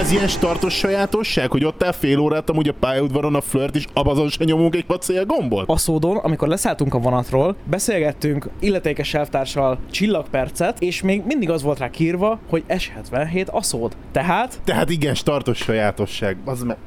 ez ilyen startos sajátosság, hogy ott áll fél órát amúgy a pályaudvaron a flirt, és abazon se nyomunk egy pacél gombot? Aszódon, amikor leszálltunk a vonatról, beszélgettünk illetékes elvtársal csillagpercet, és még mindig az volt rá kírva, hogy S77 aszód. Tehát Tehát igen, startos sajátosság. Az me-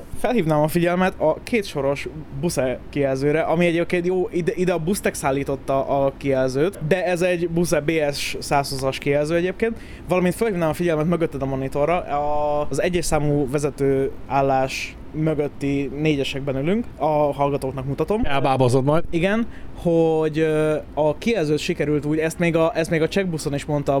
felhívnám a figyelmet a két soros busze kijelzőre, ami egyébként jó, ide, ide a Busztek szállította a kijelzőt, de ez egy busze BS 120-as kijelző egyébként, valamint felhívnám a figyelmet mögötted a monitorra, a, az egyes számú vezető állás mögötti négyesekben ülünk, a hallgatóknak mutatom. Elbábozod majd. Igen, hogy a kijelzőt sikerült úgy, ezt még a, ezt még a checkbuszon is mondta a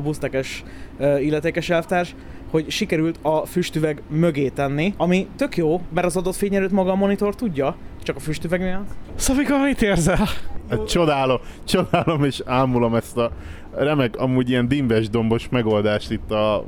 busztekes illetékes elvtárs, hogy sikerült a füstüveg mögé tenni, ami tök jó, mert az adott fényerőt maga a monitor tudja, csak a füstüveg miatt. Szavika, mit érzel? Hát csodálom, csodálom és ámulom ezt a remek, amúgy ilyen dimbes dombos megoldást itt a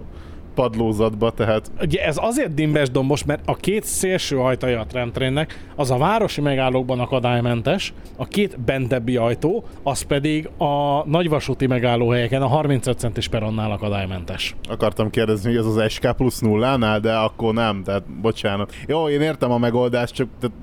padlózatba, tehát Ugye ez azért dimbes dombos, mert a két szélső ajtaja a tramtrainnek, az a városi megállókban akadálymentes, a két bentebbi ajtó, az pedig a nagyvasúti megállóhelyeken a 35 centis peronnál akadálymentes. akartam kérdezni, hogy ez az SK plusz nullánál, de akkor nem, tehát bocsánat. Jó, én értem a megoldást, csak tehát,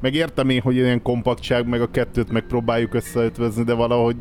meg értem én, hogy ilyen kompaktság, meg a kettőt megpróbáljuk összeötvezni, de valahogy,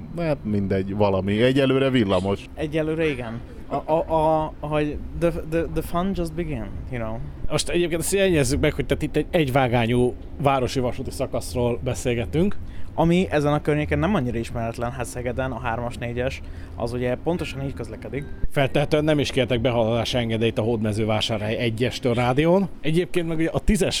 hát mindegy, valami. Egyelőre villamos. Egyelőre igen. A, a, hogy the, the, the fun just begin, you know. Most egyébként azt jegyezzük meg, hogy tehát itt egy egyvágányú városi vasúti szakaszról beszélgetünk. Ami ezen a környéken nem annyira ismeretlen, hát Szegeden a 3-as, 4-es, az ugye pontosan így közlekedik. Feltehetően nem is kértek behaladási engedélyt a Hódmezővásárhely 1-estől rádión. Egyébként meg ugye a 10-es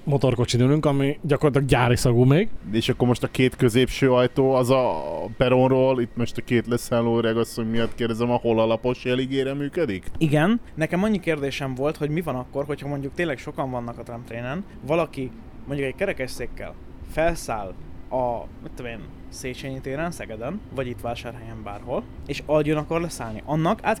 motorkocsin ülünk, ami gyakorlatilag gyári szagú még. És akkor most a két középső ajtó az a peronról, itt most a két leszálló regasszony miatt kérdezem, ahol alapos jeligére működik? Igen, nekem annyi kérdésem volt, hogy mi van akkor, hogyha mondjuk tényleg sokan vannak a tramtrénen, valaki mondjuk egy kerekesszékkel felszáll a, mit tudom én, Széchenyi téren, Szegeden, vagy itt vásárhelyen bárhol, és Algyon akar leszállni. Annak át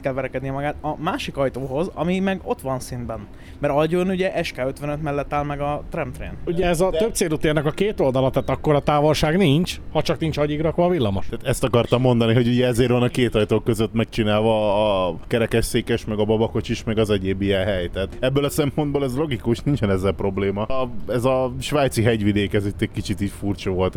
kell verekednie magát a másik ajtóhoz, ami meg ott van színben. Mert Algyon ugye SK55 mellett áll meg a tramtrain. Ugye ez a több célú térnek a két oldala, tehát akkor a távolság nincs, ha csak nincs agyig rakva a villamos. Tehát ezt akartam mondani, hogy ugye ezért van a két ajtó között megcsinálva a kerekesszékes, meg a babakocsis, meg az egyéb ilyen hely. Tehát ebből a szempontból ez logikus, nincsen ezzel probléma. A, ez a svájci hegyvidék, ez itt egy kicsit így furcsa volt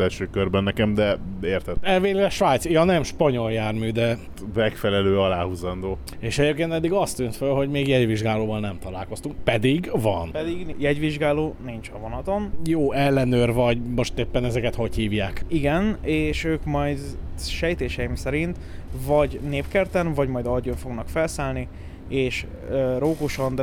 első körben nekem, de érted? Elvéle Svájc, ja nem spanyol jármű, de... Megfelelő aláhúzandó. És egyébként eddig azt tűnt fel, hogy még jegyvizsgálóval nem találkoztunk, pedig van. Pedig jegyvizsgáló nincs a vonaton. Jó ellenőr vagy, most éppen ezeket hogy hívják? Igen, és ők majd sejtéseim szerint vagy Népkerten, vagy majd Algyon fognak felszállni, és uh, Rókuson, de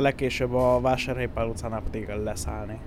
legkésőbb a Vásárhelypál utcánál pedig leszállni.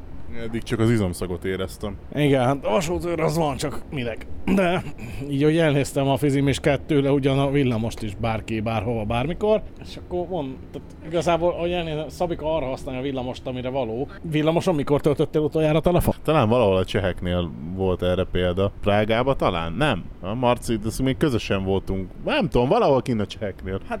Eddig csak az izomszagot éreztem. Igen, hát a vasútőr az van, csak minek. De így, hogy elnéztem a fizim és kettőle ugyan a villamost is bárki, bárhova, bármikor, és akkor van, tehát igazából, hogy elnézem, Szabika arra használja a villamost, amire való. Villamoson mikor töltöttél utoljára a telefon? Talán valahol a cseheknél volt erre példa. Prágába talán? Nem. A Marci, de még közösen voltunk. Nem tudom, valahol kint a cseheknél. Hát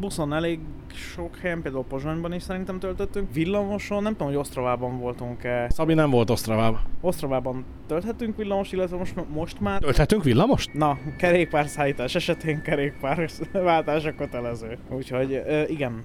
buszon elég sok helyen, például Pozsonyban is szerintem töltöttünk. Villamoson, nem tudom, hogy Osztravában voltunk-e. Szabi nem volt Osztravában. Osztravában tölthetünk villamos, illetve most, most már... Tölthetünk villamost? Na, kerékpárszállítás esetén kerékpárváltás a kötelező. Úgyhogy igen,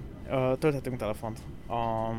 tölthetünk telefont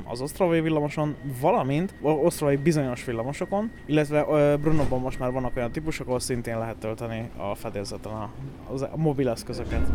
az osztravai villamoson, valamint osztravai bizonyos villamosokon, illetve Brunóban most már vannak olyan típusok, ahol szintén lehet tölteni a fedélzeten a, a mobil eszközöket.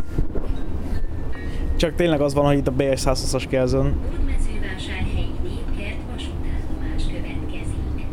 Csak tényleg az van, hogy itt a BS 120-as kijelzőn Hódmezővásárhelyi Népkert vasútállomás következik.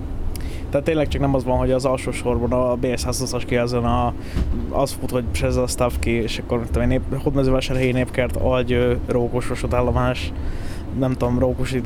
Tehát tényleg csak nem az van, hogy az alsó sorban a BS 120-as kijelzőn a, az fut, hogy Pseza Stavki, és akkor mit tudom nép, Hódmezővásárhelyi népkert, Algy, Rókos vasútállomás, nem tudom, Rókusi,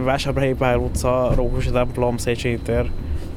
Vásárhelyi Pál utca, Rókusi templom, Széchenyi tér,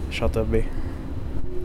stb.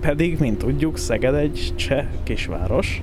Pedig, mint tudjuk, Szeged egy cseh kisváros.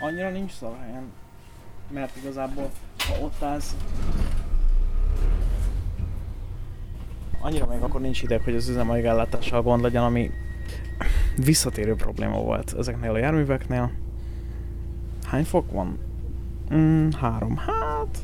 Annyira nincs szalahelyen, mert igazából, ha ott állsz, annyira még akkor nincs ideg, hogy az üzemellátással gond legyen, ami visszatérő probléma volt ezeknél a járműveknél. Hány fok van? Mm, három. Hát,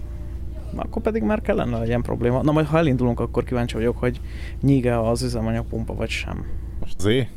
akkor pedig már kellene legyen probléma. Na majd ha elindulunk, akkor kíváncsi vagyok, hogy nyíge az üzemanyagpumpa vagy sem. Most zé?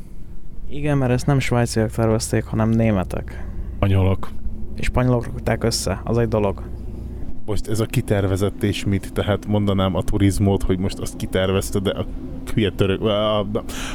Igen, mert ezt nem svájciak tervezték, hanem németek. Spanyolok. És spanyolok rakták össze, az egy dolog. Most ez a kitervezett és mit? Tehát mondanám a turizmót, hogy most azt kitervezte, de a hülye török, a, a,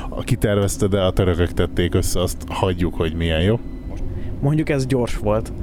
a kitervezte, de a törökök tették össze, azt hagyjuk, hogy milyen jó. Mondjuk ez gyors volt.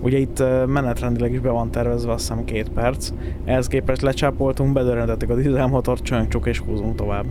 Ugye itt menetrendileg is be van tervezve azt hiszem két perc. Ehhez képest lecsápoltunk, bedörrendettük a dízelmotort, csönkcsuk és húzunk tovább.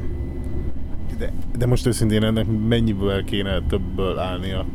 De, de most őszintén ennek mennyiből kéne többből állnia?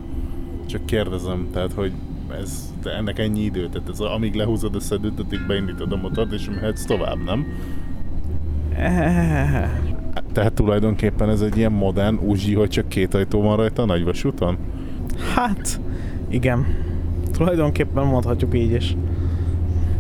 Csak kérdezem, tehát hogy ez, de ennek ennyi idő, tehát ez, amíg lehúzod a szedőt, addig beindítod a motort, és mehetsz tovább, nem? Tehát tulajdonképpen ez egy ilyen modern Uzi, hogy csak két ajtó van rajta a nagyvasúton? Hát, igen. Tulajdonképpen mondhatjuk így is.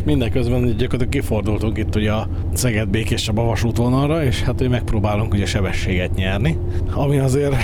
Mindeközben gyakorlatilag kifordultunk itt ugye a Szeged Békés Csaba vasútvonalra, és hát hogy megpróbálunk ugye sebességet nyerni, ami azért,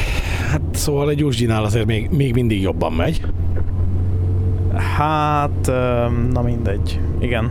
hát szóval egy Uzsinál azért még, még mindig jobban megy. Hát, na mindegy. Igen.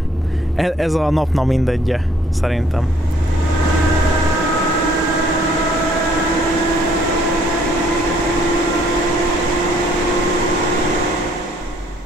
E- ez a nap na mindegye, szerintem.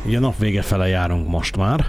Ugye nap vége fele járunk most már.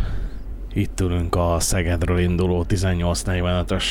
Itt ülünk a Szegedről induló 1845-ös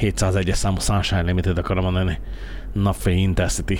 701-es számú Sunshine Limited akarom mondani. Napfény Intercity.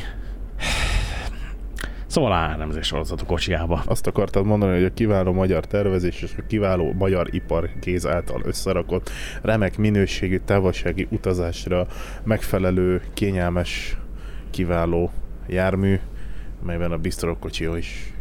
Szóval áramzés sorozat a kocsiába. Azt akartad mondani, hogy a kiváló magyar tervezés és a kiváló magyar ipar kéz által összerakott remek minőségű távolsági utazásra megfelelő, kényelmes, kiváló jármű, melyben a bisztrokocsi is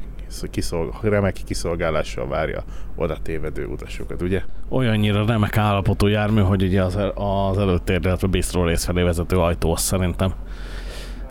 kiszolg, remek kiszolgálással várja oda tévedő utasokat, ugye? Olyannyira remek állapotú jármű, hogy ugye az, el, az előtérre, illetve bistro rész felé vezető ajtó azt szerintem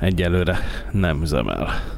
egyelőre nem üzemel.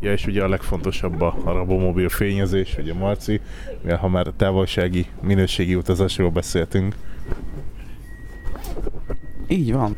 Ja, és ugye a legfontosabb a Rabomobil fényezés, ugye Marci, mivel ha már távolsági, minőségi utazásról beszéltünk. Így van.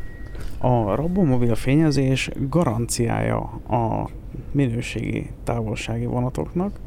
A Rabomobil fényezés garanciája a minőségi távolsági vonatoknak.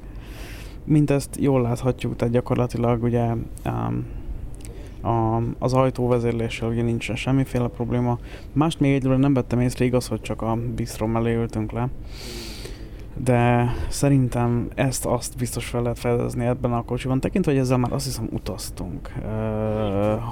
Mint ezt jól láthatjuk, tehát gyakorlatilag ugye um, a, az ajtóvezérléssel ugye nincsen semmiféle probléma. Mást még egyről nem vettem észre, igaz, hogy csak a bistro mellé ültünk le. De szerintem ezt azt biztos fel lehet fedezni ebben a kocsiban, tekintve, hogy ezzel már azt hiszem utaztunk. Uh,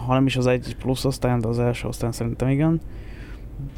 ha nem is az egy plusz osztályon, de az első osztályon szerintem igen.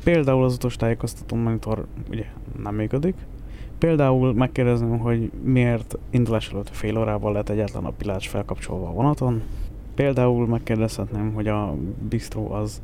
Például az utas tájékoztató monitor ugye nem működik. Például megkérdezném, hogy miért indulás előtt fél órával lett egyetlen a pilács felkapcsolva a vonaton. Például megkérdezhetném, hogy a bistro az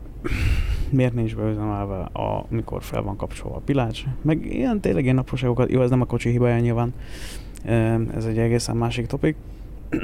miért nincs beüzemelve, amikor fel van kapcsolva a pilács. Meg ilyen tényleg ilyen apróságokat, jó, ez nem a kocsi hibája nyilván, ez egy egészen másik topik,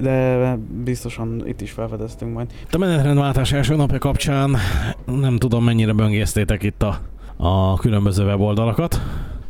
de biztosan itt is felfedeztünk majd. A menetrendváltás első napja kapcsán nem tudom mennyire böngésztétek itt a, a különböző weboldalakat.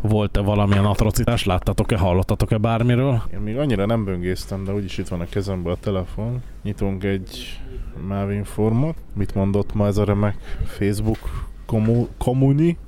Volt-e valamilyen atrocitás? Láttatok-e, hallottatok-e bármiről? Én még annyira nem böngésztem, de úgyis itt van a kezemben a telefon. Nyitunk egy Mavin formot. Mit mondott ma ez a remek Facebook komu- komuni?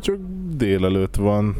Csak délelőtt van.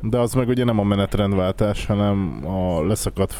De az meg ugye nem a menetrendváltás, hanem a leszakadt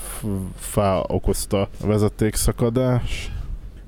fá okozta vezetékszakadás.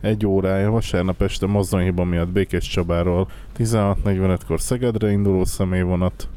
Egy órája vasárnap este mozdonyhiba miatt Békés Csabáról 16.45-kor Szegedre induló személyvonat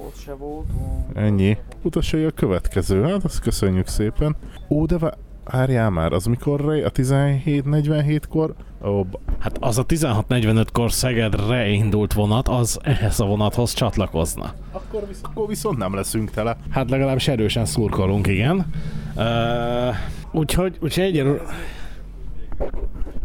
ott se voltunk. Ennyi. Utasai a következő, hát azt köszönjük szépen. Ó, de várjál már, az mikor a 17.47-kor? Ó, hát az a 16.45-kor Szegedre indult vonat, az ehhez a vonathoz csatlakozna. Akkor, visz- akkor viszont nem leszünk tele. Hát legalábbis erősen szurkolunk, igen. Uh, úgyhogy, úgyhogy egyelőre...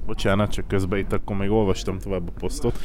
Bocsánat, csak közben itt akkor még olvastam tovább a posztot.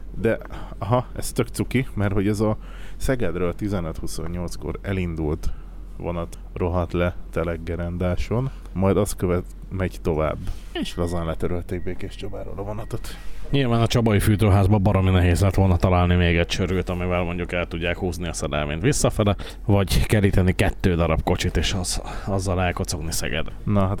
De, aha, ez tök cuki, mert hogy ez a Szegedről 15-28-kor elindult vonat rohadt le Teleggerendáson, majd azt követ megy tovább. És lazán letörölték Békés Csabáról a vonatot. Nyilván a Csabai fűtőházban baromi nehéz lett volna találni még egy csörőt, amivel mondjuk el tudják húzni a szerelményt visszafele, vagy keríteni kettő darab kocsit, és az, azzal elkocogni Szeged. Na hát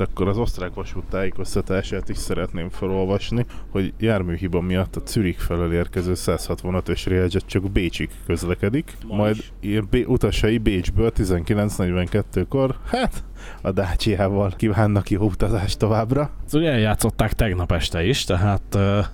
akkor az osztrák vasút tájékoztatását is szeretném felolvasni, hogy járműhiba miatt a Zürich felől érkező 165-ös Railjet csak Bécsig közlekedik, Ma majd ilyen Bé- utasai Bécsből 19.42-kor, hát a Dacia-val kívánnak jó utazást továbbra. Ezt ugye eljátszották tegnap este is, tehát uh,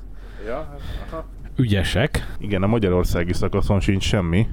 Ja, ügyesek. Igen, a magyarországi szakaszon sincs semmi.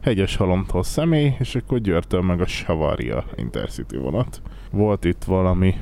Hegyes halomtól személy, és akkor Győrtől meg a Savaria Intercity vonat. Volt itt valami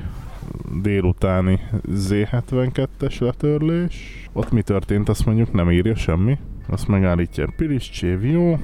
délutáni Z72-es letörlés. Ott mi történt, azt mondjuk nem írja semmi. Azt megállítja Piliscsév, jó.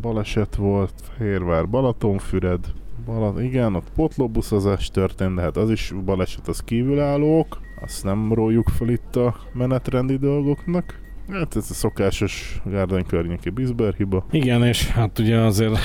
Baleset volt, Fehérvár, Balatonfüred. Balat, igen, ott potlóbuszozás történt, de hát az is baleset, az kívülállók. Azt nem róljuk fel itt a menetrendi dolgoknak. Hát ez a szokásos Gárden környéki Bisber hiba. Igen, és hát ugye azért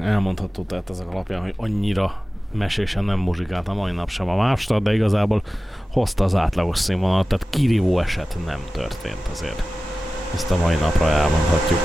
elmondható tehát ezek alapján, hogy annyira mesésen nem muzsikált a mai nap sem a Mávstad, de igazából hozta az átlagos színvonalat, tehát kirívó eset nem történt azért. Ezt a mai napra elmondhatjuk.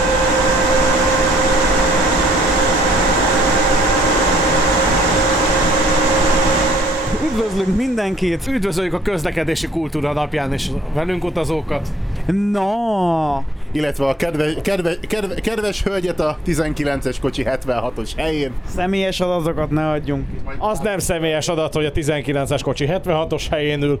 Üdvözlünk mindenkit! Üdvözöljük a közlekedési kultúra napján és velünk utazókat. Na, Illetve a kedve, kedve, kedve, kedves hölgyet a 19-es kocsi 76-os helyén. személyes adatokat ne adjunk. Az nem személyes adat, hogy a 19-es kocsi 76-os helyén ül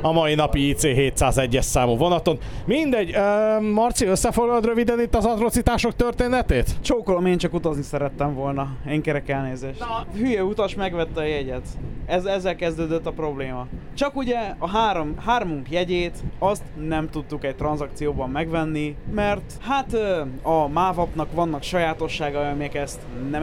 a mai napi IC 701-es számú vonaton. Mindegy, uh, Marci, összefoglalod röviden itt az atrocitások történetét? Csókolom, én csak utazni szerettem volna. Én kerek elnézést. Na, hülye utas megvette a jegyet. Ez, ezzel kezdődött a probléma. Csak ugye a három, hármunk jegyét azt nem tudtuk egy tranzakcióban megvenni, mert hát a mávapnak vannak sajátosságai, amik ezt nem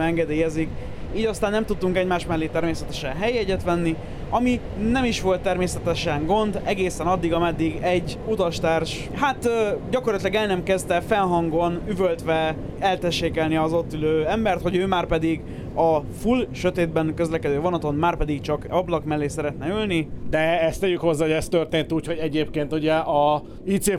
engedélyezik, így aztán nem tudtunk egymás mellé természetesen helyjegyet venni, ami nem is volt természetesen gond, egészen addig, ameddig egy utastárs, hát gyakorlatilag el nem kezdte felhangon, üvöltve eltessékelni az ott ülő embert, hogy ő már pedig a full sötétben közlekedő vonaton már pedig csak ablak mellé szeretne ülni. De ezt tegyük hozzá, hogy ez történt úgy, hogy egyébként ugye a IC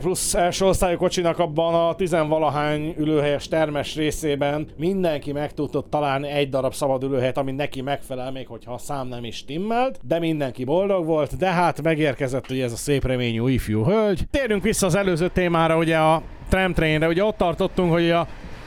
plusz első osztályú kocsinak abban a tizenvalahány ülőhelyes termes részében mindenki meg tudott találni egy darab szabad ülőhelyet, ami neki megfelel, még hogyha a szám nem is timmelt, de mindenki boldog volt, de hát megérkezett ugye ez a szép reményű ifjú hölgy. Térjünk vissza az előző témára, ugye a tramtrainre, ugye ott tartottunk, hogy a,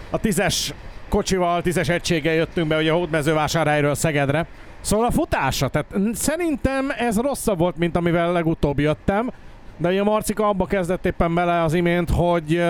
a tízes kocsival, tízes egységgel jöttünk be ugye a Hódmezővásárhelyről Szegedre. Szóval a futása, tehát szerintem ez rosszabb volt, mint amivel legutóbb jöttem, de ugye Marcika abba kezdett éppen bele az imént, hogy,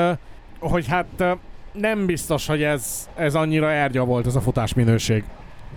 hogy hát nem biztos, hogy ez, ez annyira ergya volt ez a futás minőség.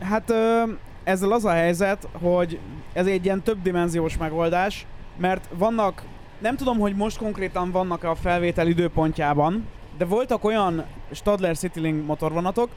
Hát ö, ezzel az a helyzet, hogy ez egy ilyen többdimenziós megoldás, mert vannak, nem tudom, hogy most konkrétan vannak a felvétel időpontjában, de voltak olyan Stadler Citylink motorvonatok,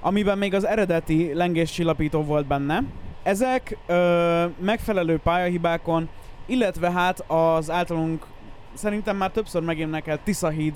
amiben még az eredeti lengéscsillapító volt benne. Ezek ö, megfelelő pályahibákon, illetve hát az általunk szerintem már többször megémnekelt Tiszahíd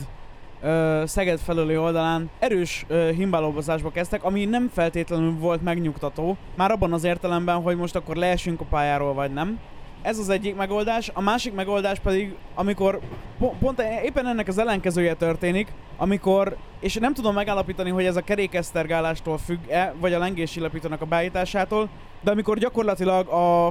ö, Szeged felőli oldalán erős ö, himbálózásba kezdtek, ami nem feltétlenül volt megnyugtató, már abban az értelemben, hogy most akkor leesünk a pályáról vagy nem. Ez az egyik megoldás, a másik megoldás pedig, amikor po- pont éppen ennek az ellenkezője történik, amikor, és nem tudom megállapítani, hogy ez a kerékesztergálástól függ-e, vagy a lengésillapítónak a beállításától, de amikor gyakorlatilag a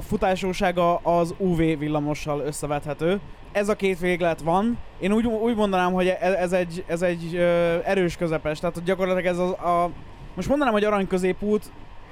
futásósága az UV villamossal összevethető, ez a két véglet van. Én úgy, úgy mondanám, hogy e- ez egy, ez egy erős közepes, tehát hogy gyakorlatilag ez az a... Most mondanám, hogy arany középút,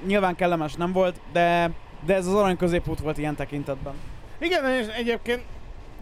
nyilván kellemes nem volt, de, de ez az arany középút volt ilyen tekintetben. Igen, és egyébként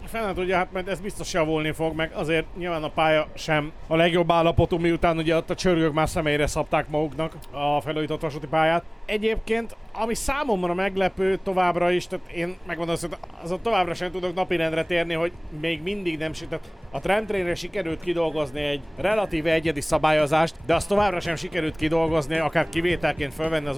fel tudja, hát mert ez biztos javulni fog, meg azért nyilván a pálya sem a legjobb állapotú, miután ugye ott a csörgők már személyre szabták maguknak a felújított vasúti pályát. Egyébként, ami számomra meglepő továbbra is, tehát én megmondom, hogy azon továbbra sem tudok napirendre térni, hogy még mindig nem sikerült. A tramtrainre sikerült kidolgozni egy relatíve egyedi szabályozást, de azt továbbra sem sikerült kidolgozni, akár kivételként fölvenni az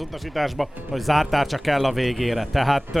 utasításba, hogy zártárcsa kell a végére. Tehát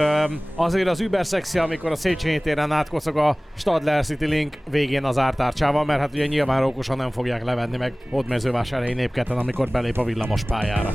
azért az Uber szexi, amikor a Széchenyi téren átkocog a Stadler City Link végén az ártárcsával, mert hát ugye nyilván rókusan nem fogják levenni meg Hódmezővásárhelyi népketen, amikor belép a villamos pályára.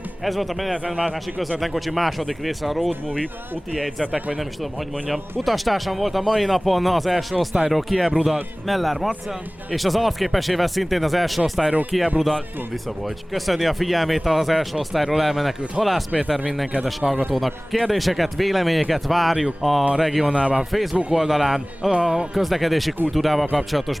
Volt a menetrendváltási közvetlen kocsi második része, a Road Movie, úti jegyzetek, vagy nem is tudom, hogy mondjam. Utastársam volt a mai napon az első osztályról Kiebrudalt, Mellár Marcel. és az arcképesével szintén az első osztályról Kiebrudalt. Tundi Szabolcs. Köszöni a figyelmét az első osztályról elmenekült Halász Péter minden kedves hallgatónak. Kérdéseket, véleményeket várjuk a regionálban Facebook oldalán, a közlekedési kultúrával kapcsolatos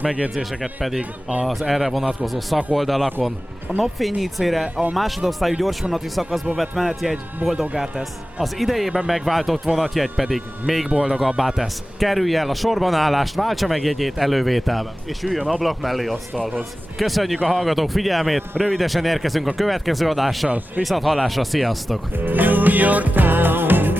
megjegyzéseket pedig az erre vonatkozó szakoldalakon. A napfényícére a másodosztályú gyorsvonati szakaszba vett menetjegy boldoggá tesz. Az idejében megváltott vonatjegy pedig még boldogabbá tesz. Kerülj el a sorban állást, váltsa meg jegyét elővételben. És üljön ablak mellé asztalhoz. Köszönjük a hallgatók figyelmét, rövidesen érkezünk a következő adással. Viszont hallásra, sziasztok! New York Town,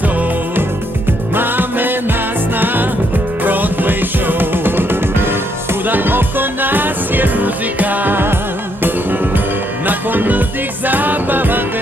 zor. Máme nás na Broadway show. Spuda oko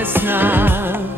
it's not.